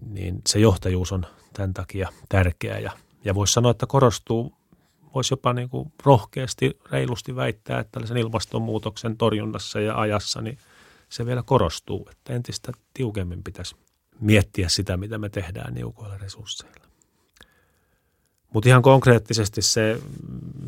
niin se johtajuus on tämän takia tärkeä. Ja, ja voisi sanoa, että korostuu, voisi jopa niin kuin rohkeasti, reilusti väittää, että tällaisen ilmastonmuutoksen torjunnassa ja ajassa, niin se vielä korostuu, että entistä tiukemmin pitäisi miettiä sitä, mitä me tehdään niukoilla resursseilla. Mutta ihan konkreettisesti se,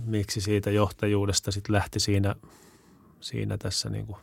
miksi siitä johtajuudesta sitten lähti siinä, siinä tässä niin kuin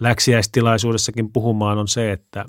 läksiäistilaisuudessakin puhumaan on se, että,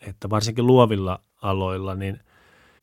että varsinkin luovilla aloilla niin,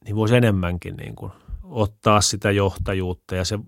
niin voisi enemmänkin niin kuin ottaa sitä johtajuutta. Ja se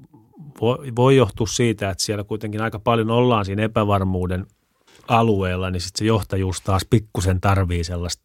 voi, johtua siitä, että siellä kuitenkin aika paljon ollaan siinä epävarmuuden alueella, niin sitten se johtajuus taas pikkusen tarvii sellaista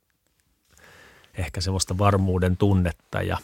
ehkä semmoista varmuuden tunnetta. Ja,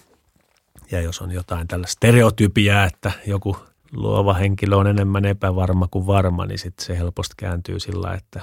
ja jos on jotain tällaista stereotypiaa, että joku luova henkilö on enemmän epävarma kuin varma, niin sitten se helposti kääntyy sillä, että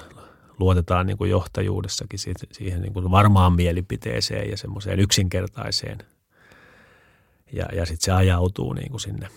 luotetaan niin kuin johtajuudessakin siihen niin kuin varmaan mielipiteeseen ja semmoiseen yksinkertaiseen. Ja, ja sitten se ajautuu niin kuin sinne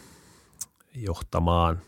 johtamaan.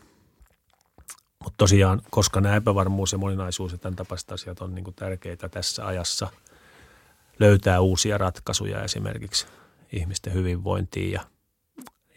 Mutta tosiaan, koska nämä epävarmuus ja moninaisuus ja tämän tapaiset asiat on niin kuin tärkeitä tässä ajassa – löytää uusia ratkaisuja esimerkiksi ihmisten hyvinvointiin ja,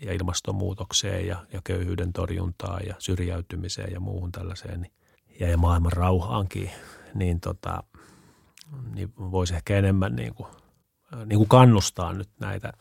ja ilmastonmuutokseen ja, ja köyhyyden torjuntaan ja syrjäytymiseen ja muuhun tällaiseen niin, ja, ja maailman rauhaankin, niin, tota, niin voisi ehkä enemmän niin kuin, niin kuin kannustaa nyt näitä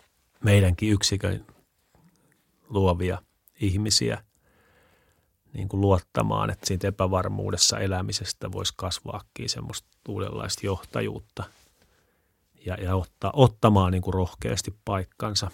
meidänkin yksikön luovia ihmisiä niin kuin luottamaan, että siitä epävarmuudessa elämisestä voisi kasvaakin semmoista uudenlaista johtajuutta – ja, ja ottaa, ottamaan niin kuin rohkeasti paikkansa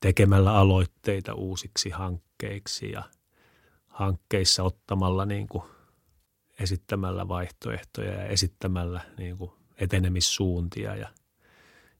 tekemällä aloitteita uusiksi hankkeiksi ja hankkeissa ottamalla niin kuin esittämällä vaihtoehtoja ja esittämällä niin kuin etenemissuuntia ja,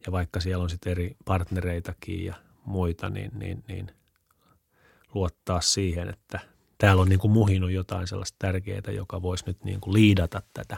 ja vaikka siellä on sitten eri partnereitakin ja muita, niin, niin, niin luottaa siihen, että täällä on niin kuin muhinut jotain sellaista tärkeää, joka voisi nyt niin kuin liidata tätä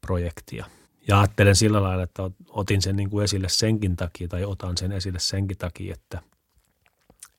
projektia – ja ajattelen sillä lailla, että otin sen niin kuin esille senkin takia, tai otan sen esille senkin takia, että,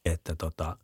että tota,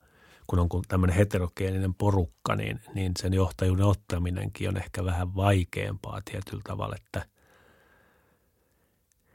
kun on tämmöinen heterogeeninen porukka, niin, niin sen johtajuuden ottaminenkin on ehkä vähän vaikeampaa tietyllä tavalla, että,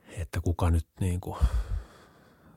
että kuka nyt niin kuin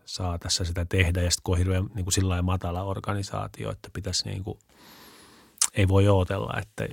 saa tässä sitä tehdä. Ja sitten kun on hirveän niin kuin sillä matala organisaatio, että pitäisi niin kuin, ei voi ootella, että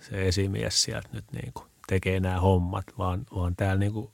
se esimies sieltä nyt niin kuin tekee nämä hommat, vaan, vaan täällä niin kuin,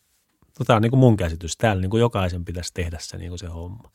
no tämä on niin kuin mun käsitys, täällä niin kuin jokaisen pitäisi tehdä se, niin kuin se homma.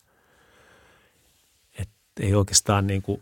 Ei oikeastaan niin kuin,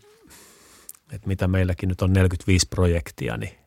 että mitä meilläkin nyt on 45 projektia, niin,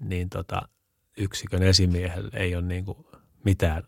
niin tota, yksikön esimiehellä ei ole niin kuin mitään,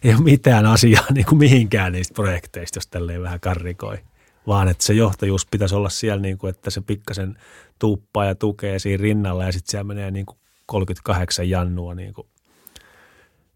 ei ole mitään asiaa niin kuin mihinkään niistä projekteista, jos tälleen vähän karrikoi. Vaan että se johtajuus pitäisi olla siellä, niin kuin, että se pikkasen tuuppaa ja tukee siinä rinnalla ja sitten siellä menee niin kuin 38 jannua niin kuin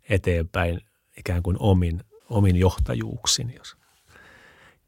eteenpäin ikään kuin omin, omin johtajuuksin, jos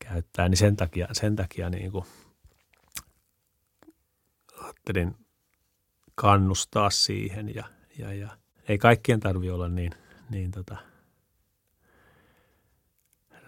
käyttää. Niin sen takia, sen takia niin kuin ajattelin kannustaa siihen ja, ja, ja ei kaikkien tarvi olla niin, niin tota –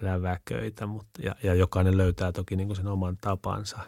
räväköitä, mutta, ja, ja jokainen löytää toki niin kuin sen oman tapansa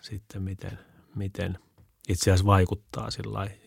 sitten, miten, miten itse asiassa vaikuttaa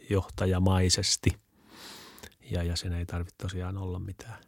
johtajamaisesti. Ja, ja sen ei tarvitse tosiaan olla mitään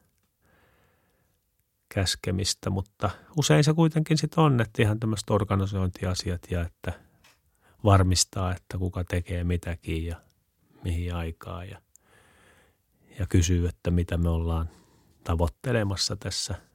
käskemistä, mutta usein se kuitenkin sitten on, että ihan tämmöiset organisointiasiat ja että varmistaa, että kuka tekee mitäkin ja mihin aikaa ja, ja kysyy, että mitä me ollaan tavoittelemassa tässä –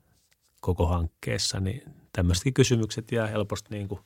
koko hankkeessa, niin tämmöisetkin kysymykset jää helposti niin kuin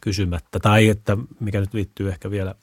kysymättä. Tai että mikä nyt liittyy ehkä vielä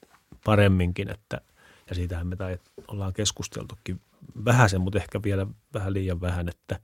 paremminkin, että ja siitähän me tai ollaan keskusteltukin vähäsen, mutta ehkä vielä vähän liian vähän, että,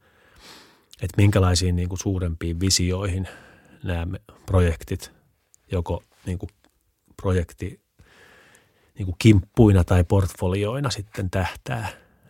että minkälaisiin niin kuin suurempiin visioihin nämä projektit, joko niin kuin projekti niin kuin kimppuina tai portfolioina sitten tähtää,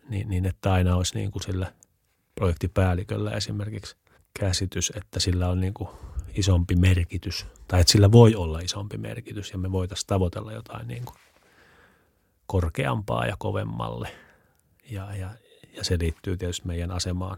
niin, niin että aina olisi niin kuin sillä – projektipäälliköllä esimerkiksi käsitys, että sillä on niin kuin isompi merkitys tai että sillä voi olla isompi merkitys ja me voitaisiin tavoitella jotain niin kuin korkeampaa ja kovemmalle. Ja, ja, ja se liittyy tietysti meidän asemaan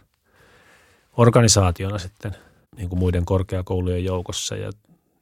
organisaationa sitten niin kuin muiden korkeakoulujen joukossa ja,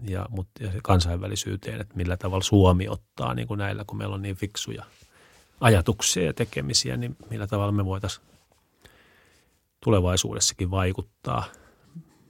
ja, mutta, ja kansainvälisyyteen, että millä tavalla Suomi ottaa niin kuin näillä, kun meillä on niin fiksuja ajatuksia ja tekemisiä, niin millä tavalla me voitaisiin tulevaisuudessakin vaikuttaa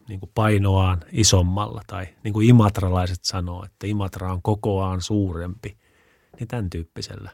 niin kuin painoaan isommalla tai niin kuin imatralaiset sanoo, että Imatra on kokoaan suurempi, niin tämän tyyppisellä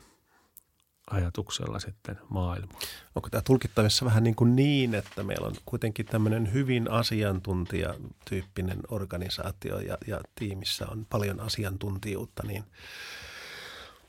ajatuksella sitten maailmaa. Onko tämä tulkittavissa vähän niin, kuin niin, että meillä on kuitenkin tämmöinen hyvin asiantuntijatyyppinen organisaatio ja, ja tiimissä on paljon asiantuntijuutta, niin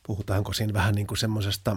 puhutaanko siinä vähän niin kuin semmoisesta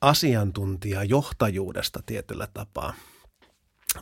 asiantuntijajohtajuudesta tietyllä tapaa.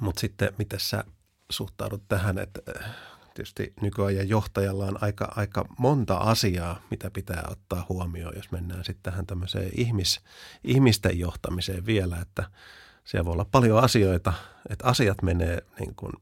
Mutta sitten miten sä suhtaudut tähän, että tietysti nykyajan johtajalla on aika, aika monta asiaa, mitä pitää ottaa huomioon, jos mennään sitten tähän tämmöiseen ihmis, ihmisten johtamiseen vielä, että siellä voi olla paljon asioita, että asiat menee niin kuin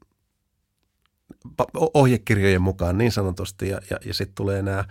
ohjekirjojen mukaan niin sanotusti ja, ja, ja sitten tulee nämä,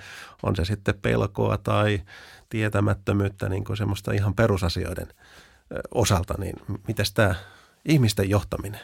on se sitten pelkoa tai tietämättömyyttä niin kuin semmoista ihan perusasioiden osalta, niin miten tämä ihmisten johtaminen?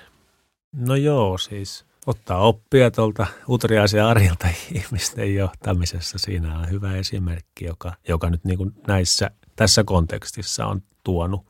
No joo, siis ottaa oppia tuolta utriaisen arjelta ihmisten johtamisessa. Siinä on hyvä esimerkki, joka, joka nyt niin kuin näissä, tässä kontekstissa on tuonut,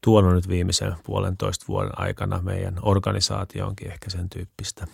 tuonut nyt viimeisen puolentoista vuoden aikana meidän organisaatioonkin ehkä sen tyyppistä,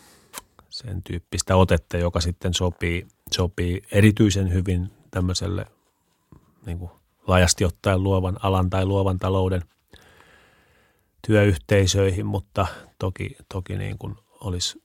sen tyyppistä otetta, joka sitten sopii, sopii erityisen hyvin tämmöiselle niin kuin laajasti ottaen luovan alan tai luovan talouden – työyhteisöihin, mutta toki, toki niin kuin olisi,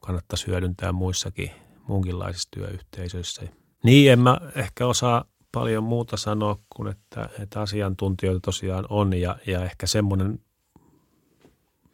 kannattaisi hyödyntää muissakin muunkinlaisissa työyhteisöissä. Niin, en mä ehkä osaa paljon muuta sanoa kuin, että, että asiantuntijoita tosiaan on ja, ja ehkä semmoinen,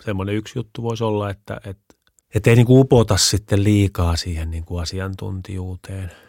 semmoinen yksi juttu voisi olla, että, että, että ei niin kuin upota sitten liikaa siihen niin kuin asiantuntijuuteen –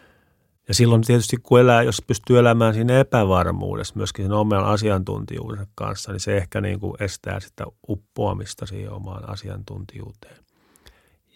ja silloin tietysti kun elää, jos pystyy elämään siinä epävarmuudessa myöskin sen oman asiantuntijuuden kanssa, niin se ehkä niin kuin estää sitä uppoamista siihen omaan asiantuntijuuteen.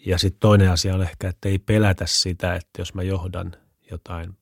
Ja sitten toinen asia on ehkä, että ei pelätä sitä, että jos mä johdan jotain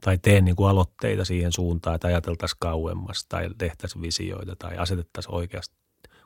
tai teen niin kuin aloitteita siihen suuntaan, että ajateltaisiin kauemmas tai tehtäisiin visioita tai asetettaisiin oikeasti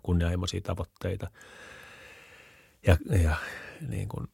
kunnianhimoisia tavoitteita. Ja, ja niin kuin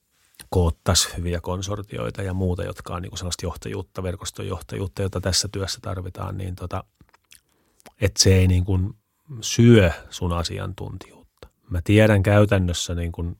koottaisi hyviä konsortioita ja muuta, jotka on niin kuin sellaista johtajuutta, verkostojohtajuutta, jota tässä työssä tarvitaan, niin tota, että se ei niin kuin syö sun asiantuntijuutta. Mä tiedän käytännössä niin kuin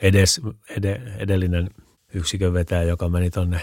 edes, ed, edellinen yksikön vetäjä, joka meni tuonne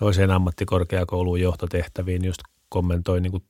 toiseen ammattikorkeakouluun johtotehtäviin, just kommentoi, niin kuin,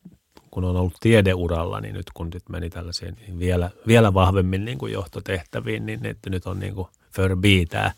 kun on ollut tiedeuralla, niin nyt kun nyt meni tällaisiin niin vielä, vielä vahvemmin niin kuin johtotehtäviin, niin että nyt on niin kuin Furby tämä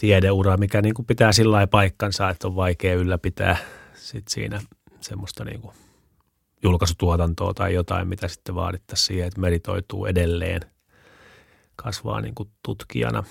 tiedeura, mikä niin kuin pitää sillä paikkansa, että on vaikea ylläpitää sit siinä semmoista niin kuin julkaisutuotantoa tai jotain, mitä sitten vaadittaisiin siihen, että meritoituu edelleen, kasvaa niin kuin tutkijana.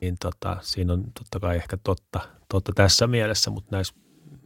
Niin tota, siinä on totta kai ehkä totta, totta tässä mielessä, mutta näissä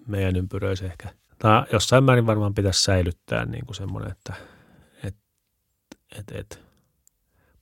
meidän ympyröissä ehkä, tai jossain määrin varmaan pitäisi säilyttää niin kuin semmoinen, että et, et, et,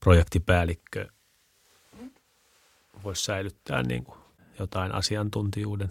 projektipäällikkö – voisi säilyttää niin kuin jotain asiantuntijuuden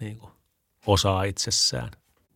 niin kuin osaa itsessään,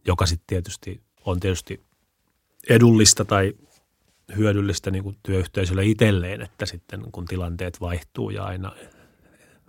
joka sitten tietysti on tietysti edullista tai hyödyllistä niin kuin työyhteisölle itselleen, että sitten kun tilanteet vaihtuu ja aina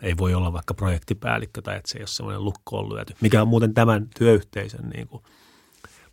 ei voi olla vaikka projektipäällikkö tai että se ei ole semmoinen lukkoon lyöty. Mikä on muuten tämän työyhteisön niin kuin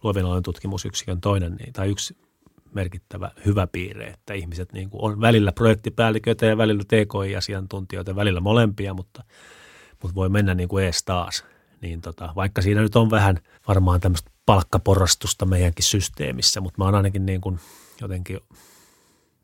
luovien tutkimusyksikön toinen niin, tai yksi merkittävä hyvä piirre, että ihmiset niin kuin on välillä projektipäälliköitä ja välillä TKI-asiantuntijoita, välillä molempia, mutta, mutta voi mennä niin kuin ees taas. Niin tota, vaikka siinä nyt on vähän varmaan tämmöistä palkkaporrastusta meidänkin systeemissä, mutta mä oon ainakin niin kuin jotenkin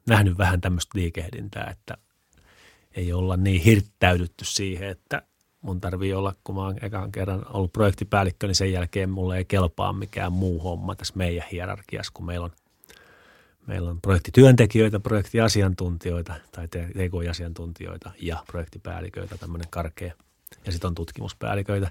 nähnyt vähän tämmöistä liikehdintää, että ei olla niin hirttäydytty siihen, että mun tarvii olla, kun mä oon ekan kerran ollut projektipäällikkö, niin sen jälkeen mulle ei kelpaa mikään muu homma tässä meidän hierarkiassa, kun meillä on – Meillä on projektityöntekijöitä, projektiasiantuntijoita tai TK-asiantuntijoita ja projektipäälliköitä, tämmöinen karkea. Ja sitten on tutkimuspäälliköitä.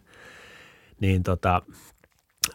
Niin, tota,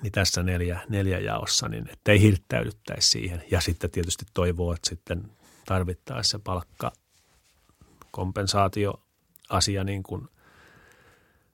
niin tässä neljä, neljä jaossa, niin ettei hirttäydyttäisi siihen. Ja sitten tietysti toivoo, että sitten tarvittaessa palkka kompensaatio asia niin kuin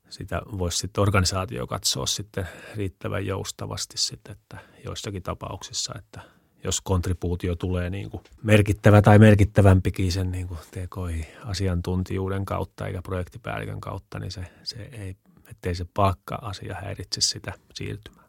sitä voisi sitten organisaatio katsoa sitten riittävän joustavasti sitten, että joissakin tapauksissa, että – jos kontribuutio tulee niin kuin merkittävä tai merkittävämpikin sen niin kuin TKI-asiantuntijuuden kautta eikä projektipäällikön kautta, niin se, se ei, ettei se palkka-asia häiritse sitä siirtymää.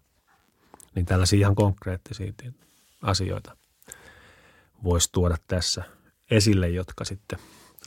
Niin tällaisia ihan konkreettisia asioita voisi tuoda tässä esille, jotka sitten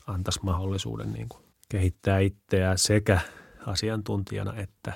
antaisi mahdollisuuden niin kuin kehittää itseään sekä asiantuntijana että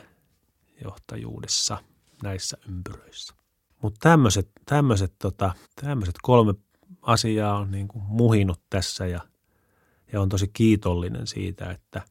johtajuudessa näissä ympyröissä. Mutta tämmöiset, tämmöiset, tota, tämmöiset kolme asiaa on niin kuin muhinut tässä ja, ja on tosi kiitollinen siitä, että,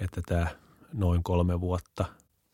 että tämä noin kolme vuotta,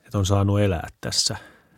että on saanut elää tässä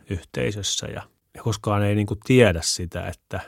yhteisössä. Ja, ja koskaan ei niin kuin tiedä sitä, että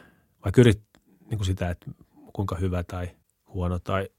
vaikka yrit, niin kuin sitä, että kuinka hyvä tai huono tai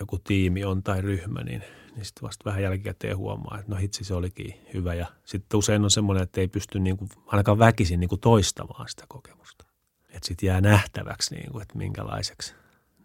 joku tiimi on tai ryhmä, niin, niin sitten vasta vähän jälkikäteen huomaa, että no hitsi se olikin hyvä. Ja sitten usein on semmoinen, että ei pysty niin kuin, ainakaan väkisin niin kuin toistamaan sitä kokemusta. Että sitten jää nähtäväksi, niin kuin, että minkälaiseksi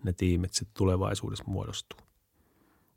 ne tiimit sitten tulevaisuudessa muodostuu.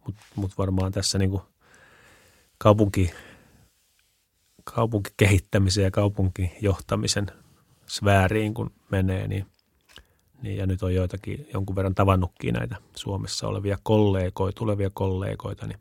Mutta mut varmaan tässä niin kuin kaupunki, kaupunkikehittämisen ja kaupunkijohtamisen sfääriin kun menee, niin niin, ja nyt on joitakin jonkun verran tavannutkin näitä Suomessa olevia kollegoita, tulevia kollegoita, niin,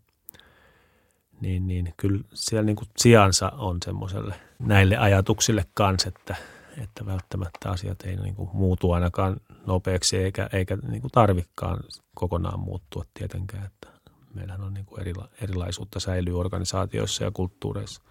niin, niin kyllä siellä niin kuin sijansa on semmoiselle näille ajatuksille kanssa, että, että välttämättä asiat ei niin kuin muutu ainakaan nopeaksi eikä, eikä niin kuin tarvikkaan kokonaan muuttua tietenkään, että meillähän on niin kuin erila, erilaisuutta säilyy organisaatioissa ja kulttuureissa,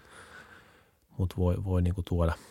mutta voi, voi niin kuin tuoda –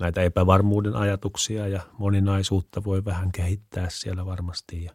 näitä epävarmuuden ajatuksia ja moninaisuutta voi vähän kehittää siellä varmasti. Ja,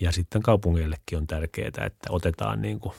ja sitten kaupungeillekin on tärkeää, että otetaan niin kuin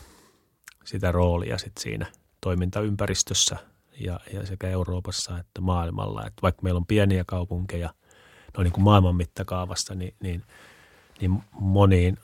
sitä roolia sit siinä toimintaympäristössä ja, ja sekä Euroopassa että maailmalla. Että vaikka meillä on pieniä kaupunkeja, no niin kuin maailman mittakaavassa, niin, niin, niin moniin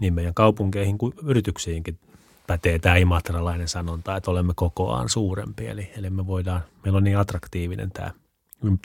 niin meidän kaupunkeihin kuin yrityksiinkin pätee tämä imatralainen sanonta, että olemme kokoaan suurempi. Eli, eli me voidaan, meillä on niin attraktiivinen tämä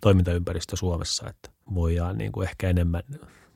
toimintaympäristö Suomessa, että voidaan niin kuin ehkä enemmän,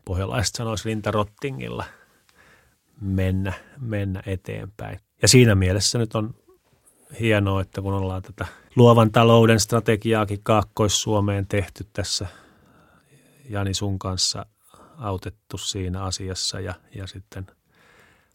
pohjalaiset sanoisi rintarottingilla, mennä, mennä eteenpäin. Ja siinä mielessä nyt on hienoa, että kun ollaan tätä luovan talouden strategiaakin Kaakkois-Suomeen tehty tässä Jani sun kanssa autettu siinä asiassa ja, ja sitten –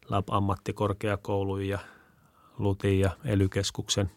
Lab-ammattikorkeakoulun ja Lutin ja elykeskuksen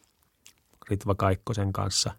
Ritva Kaikkosen kanssa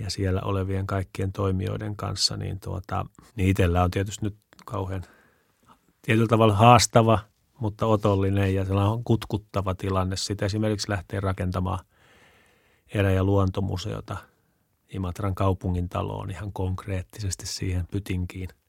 ja siellä olevien kaikkien toimijoiden kanssa, niin, tuota, niin itsellä on tietysti nyt kauhean tietyllä tavalla haastava, mutta otollinen ja sellainen on kutkuttava tilanne. Sitten esimerkiksi lähtee rakentamaan erä- ja luontomuseota Imatran kaupungin taloon ihan konkreettisesti siihen pytinkiin –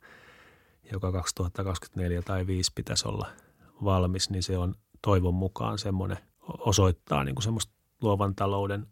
joka 2024 tai 2025 pitäisi olla valmis, niin se on toivon mukaan semmoinen, osoittaa niin kuin semmoista luovan talouden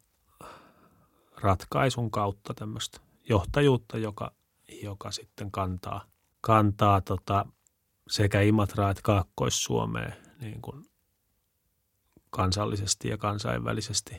ratkaisun kautta tämmöistä johtajuutta, joka, joka sitten kantaa, kantaa tota sekä Imatraa että Kaakkois-Suomeen niin kuin kansallisesti ja kansainvälisesti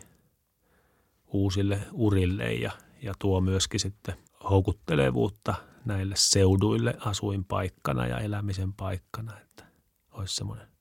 uusille urille ja, ja tuo myöskin sitten houkuttelevuutta – näille seuduille asuinpaikkana ja elämisen paikkana, että olisi semmoinen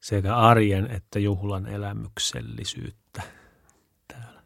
sekä arjen että juhlan elämyksellisyyttä täällä.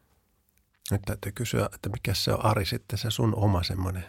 Nyt täytyy kysyä, että mikä se on Ari sitten se sun oma semmoinen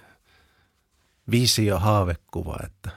visio, haavekuva, että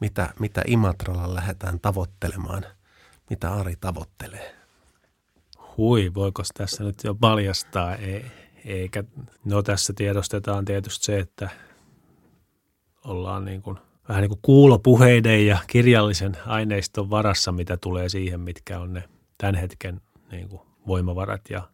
mitä, mitä Imatralla lähdetään tavoittelemaan, mitä Ari tavoittelee? Hui, voiko tässä nyt jo paljastaa? Ei, eikä, no tässä tiedostetaan tietysti se, että ollaan niin kuin, vähän niin kuin kuulopuheiden ja kirjallisen aineiston varassa, mitä tulee siihen, mitkä on ne tämän hetken niin kuin voimavarat ja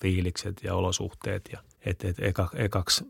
fiilikset ja olosuhteet. Ja et, et, eka, ekaksi,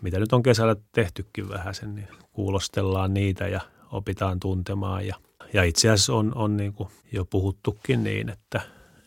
mitä nyt on kesällä tehtykin vähän sen, niin kuulostellaan niitä ja opitaan tuntemaan. Ja, ja itse asiassa on, on niin kuin jo puhuttukin niin, että,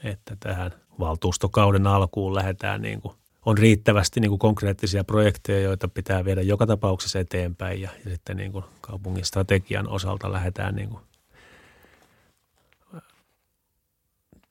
että tähän valtuustokauden alkuun lähdetään niin kuin on riittävästi niin kuin konkreettisia projekteja, joita pitää viedä joka tapauksessa eteenpäin ja, ja sitten niin kuin kaupungin strategian osalta lähdetään niin kuin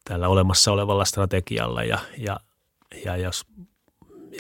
tällä olemassa olevalla strategialla ja, ja, ja jos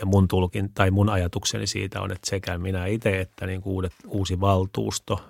ja mun tulkin tai mun ajatukseni siitä on, että sekä minä itse että niin kuin uudet, uusi valtuusto,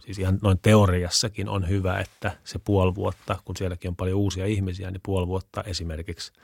siis ihan noin teoriassakin on hyvä, että se puoli vuotta, kun sielläkin on paljon uusia ihmisiä, niin puoli vuotta esimerkiksi –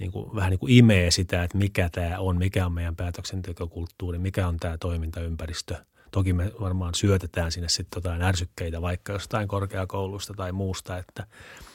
niin kuin, vähän niin kuin imee sitä, että mikä tämä on, mikä on meidän päätöksentekokulttuuri, mikä on tämä toimintaympäristö. Toki me varmaan syötetään sinne sitten jotain ärsykkeitä vaikka jostain korkeakoulusta tai muusta, että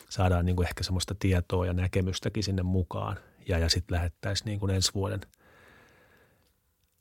saadaan niin kuin ehkä semmoista tietoa ja näkemystäkin sinne mukaan. Ja, ja sitten lähettäisiin niin kuin ensi vuoden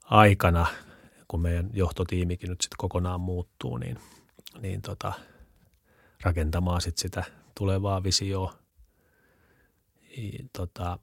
aikana, kun meidän johtotiimikin nyt sitten kokonaan muuttuu, niin, niin tota, rakentamaan sitten sitä tulevaa visioa tota,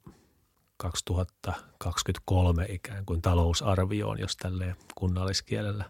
2023 ikään kuin talousarvioon, jos tälleen kunnalliskielellä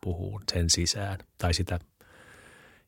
puhuu sen sisään tai sitä.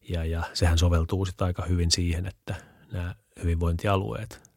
Ja, ja sehän soveltuu sitten aika hyvin siihen, että nämä hyvinvointialueet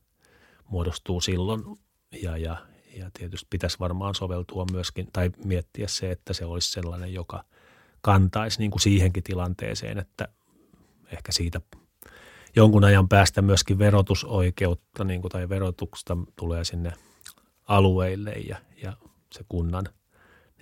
muodostuu silloin ja, ja, ja tietysti pitäisi varmaan soveltua myöskin tai miettiä se, että se olisi sellainen, joka kantaisi niin kuin siihenkin tilanteeseen, että ehkä siitä jonkun ajan päästä myöskin verotusoikeutta niin kuin, tai verotuksesta tulee sinne alueille ja, ja se kunnan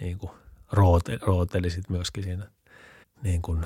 niin kuin roote, rooteli sitten myöskin siinä niin kuin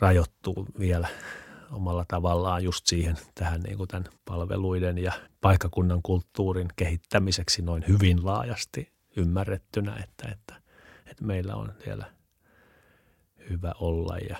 rajoittuu vielä omalla tavallaan just siihen tähän niin kuin tämän palveluiden ja paikkakunnan kulttuurin kehittämiseksi noin hyvin laajasti ymmärrettynä, että, että, että meillä on siellä hyvä olla ja,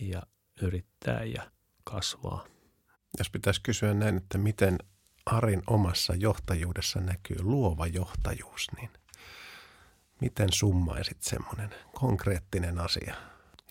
ja yrittää ja kasvaa. Jos pitäisi kysyä näin, että miten Arin omassa johtajuudessa näkyy luova johtajuus, niin miten summaisit semmoinen konkreettinen asia,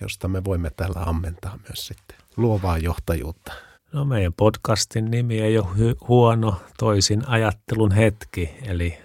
josta me voimme täällä ammentaa myös sitten luovaa johtajuutta? No meidän podcastin nimi ei ole hy- huono toisin ajattelun hetki, eli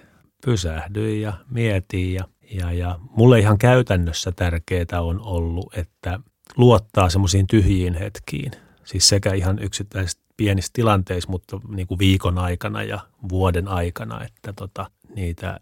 pysähdyin ja mietin ja, ja, ja mulle ihan käytännössä tärkeää on ollut, että luottaa semmoisiin tyhjiin hetkiin – Siis sekä ihan yksittäisissä pienissä tilanteissa, mutta niin kuin viikon aikana ja vuoden aikana, että tota, niitä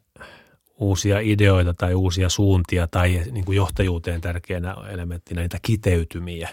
uusia ideoita tai uusia suuntia tai niin kuin johtajuuteen tärkeänä elementtinä niitä kiteytymiä,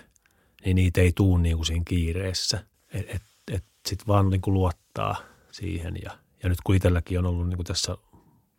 niin niitä ei tule niin kuin siinä kiireessä. Että et, et sitten vaan niin kuin luottaa siihen ja, ja nyt kun itselläkin on ollut niin kuin tässä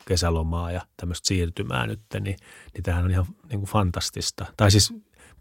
kesälomaa ja tämmöistä siirtymää nyt, niin, niin tämähän on ihan niin kuin fantastista. Tai siis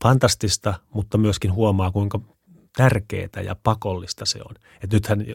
fantastista, mutta myöskin huomaa, kuinka tärkeää ja pakollista se on. Et nythän,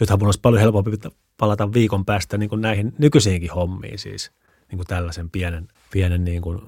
nythän mun olisi paljon helpompi palata viikon päästä niin kuin näihin nykyisiinkin hommiin siis niin kuin tällaisen pienen, pienen niin kuin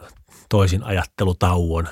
toisin ajattelutauon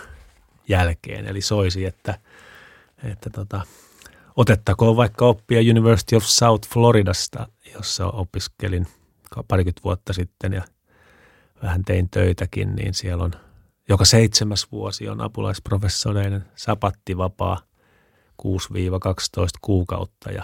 jälkeen. Eli soisi, että, että tota, otettakoon vaikka oppia University of South Floridasta, jossa opiskelin parikymmentä vuotta sitten ja vähän tein töitäkin, niin siellä on joka seitsemäs vuosi on apulaisprofessoreiden sapattivapaa 6-12 kuukautta ja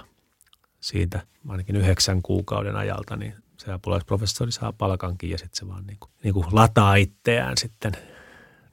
siitä ainakin yhdeksän kuukauden ajalta, niin se apulaisprofessori saa palkankin ja sitten se vaan niin kuin, niin kuin lataa itseään sitten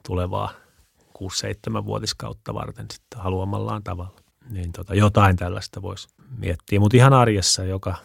tulevaa 6-7 vuotiskautta varten sitten haluamallaan tavalla. Niin tota, jotain tällaista voisi miettiä, mutta ihan arjessa, joka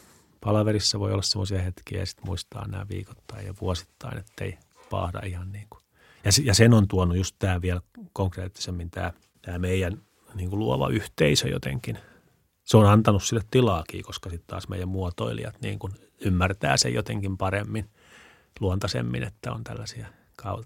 palaverissa voi olla sellaisia hetkiä ja sitten muistaa nämä viikoittain ja vuosittain, ettei paahda ihan niin kuin. Ja, ja sen on tuonut just tämä vielä konkreettisemmin tämä, tämä meidän niin kuin luova yhteisö jotenkin. Se on antanut sille tilaakin, koska sitten taas meidän muotoilijat niin kuin ymmärtää sen jotenkin paremmin, luontaisemmin, että on tällaisia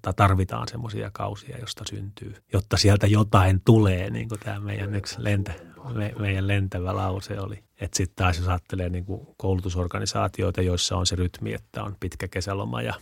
tai tarvitaan semmoisia kausia, josta syntyy, jotta sieltä jotain tulee, niin kuin tämä meidän yksi lentä, me, meidän lentävä lause oli. Että sitten taas jos ajattelee niin kuin koulutusorganisaatioita, joissa on se rytmi, että on pitkä kesäloma ja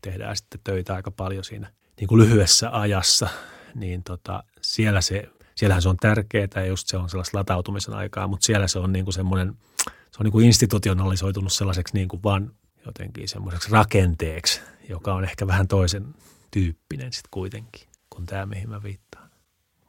tehdään sitten töitä aika paljon siinä niin kuin lyhyessä ajassa, niin tota, siellä se siellähän se on tärkeää ja just se on sellaista latautumisen aikaa, mutta siellä se on niin kuin semmoinen, se on niin kuin institutionalisoitunut sellaiseksi niin kuin vaan jotenkin semmoiseksi rakenteeksi, joka on ehkä vähän toisen tyyppinen sitten kuitenkin kuin tämä, mihin mä viittaan.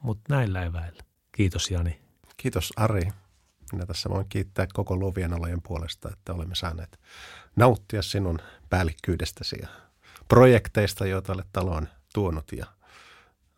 Mutta näillä eväillä. Kiitos Jani. Kiitos Ari. Minä tässä voin kiittää koko luovien alojen puolesta, että olemme saaneet nauttia sinun päällikkyydestäsi ja projekteista, joita olet taloon tuonut ja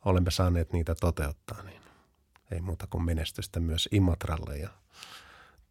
olemme saaneet niitä toteuttaa. Niin ei muuta kuin menestystä myös Imatralle ja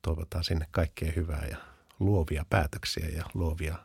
toivotaan sinne kaikkea hyvää ja luovia päätöksiä ja luovia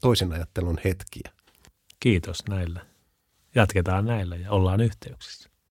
toisen ajattelun hetkiä. Kiitos näillä. Jatketaan näillä ja ollaan yhteyksissä.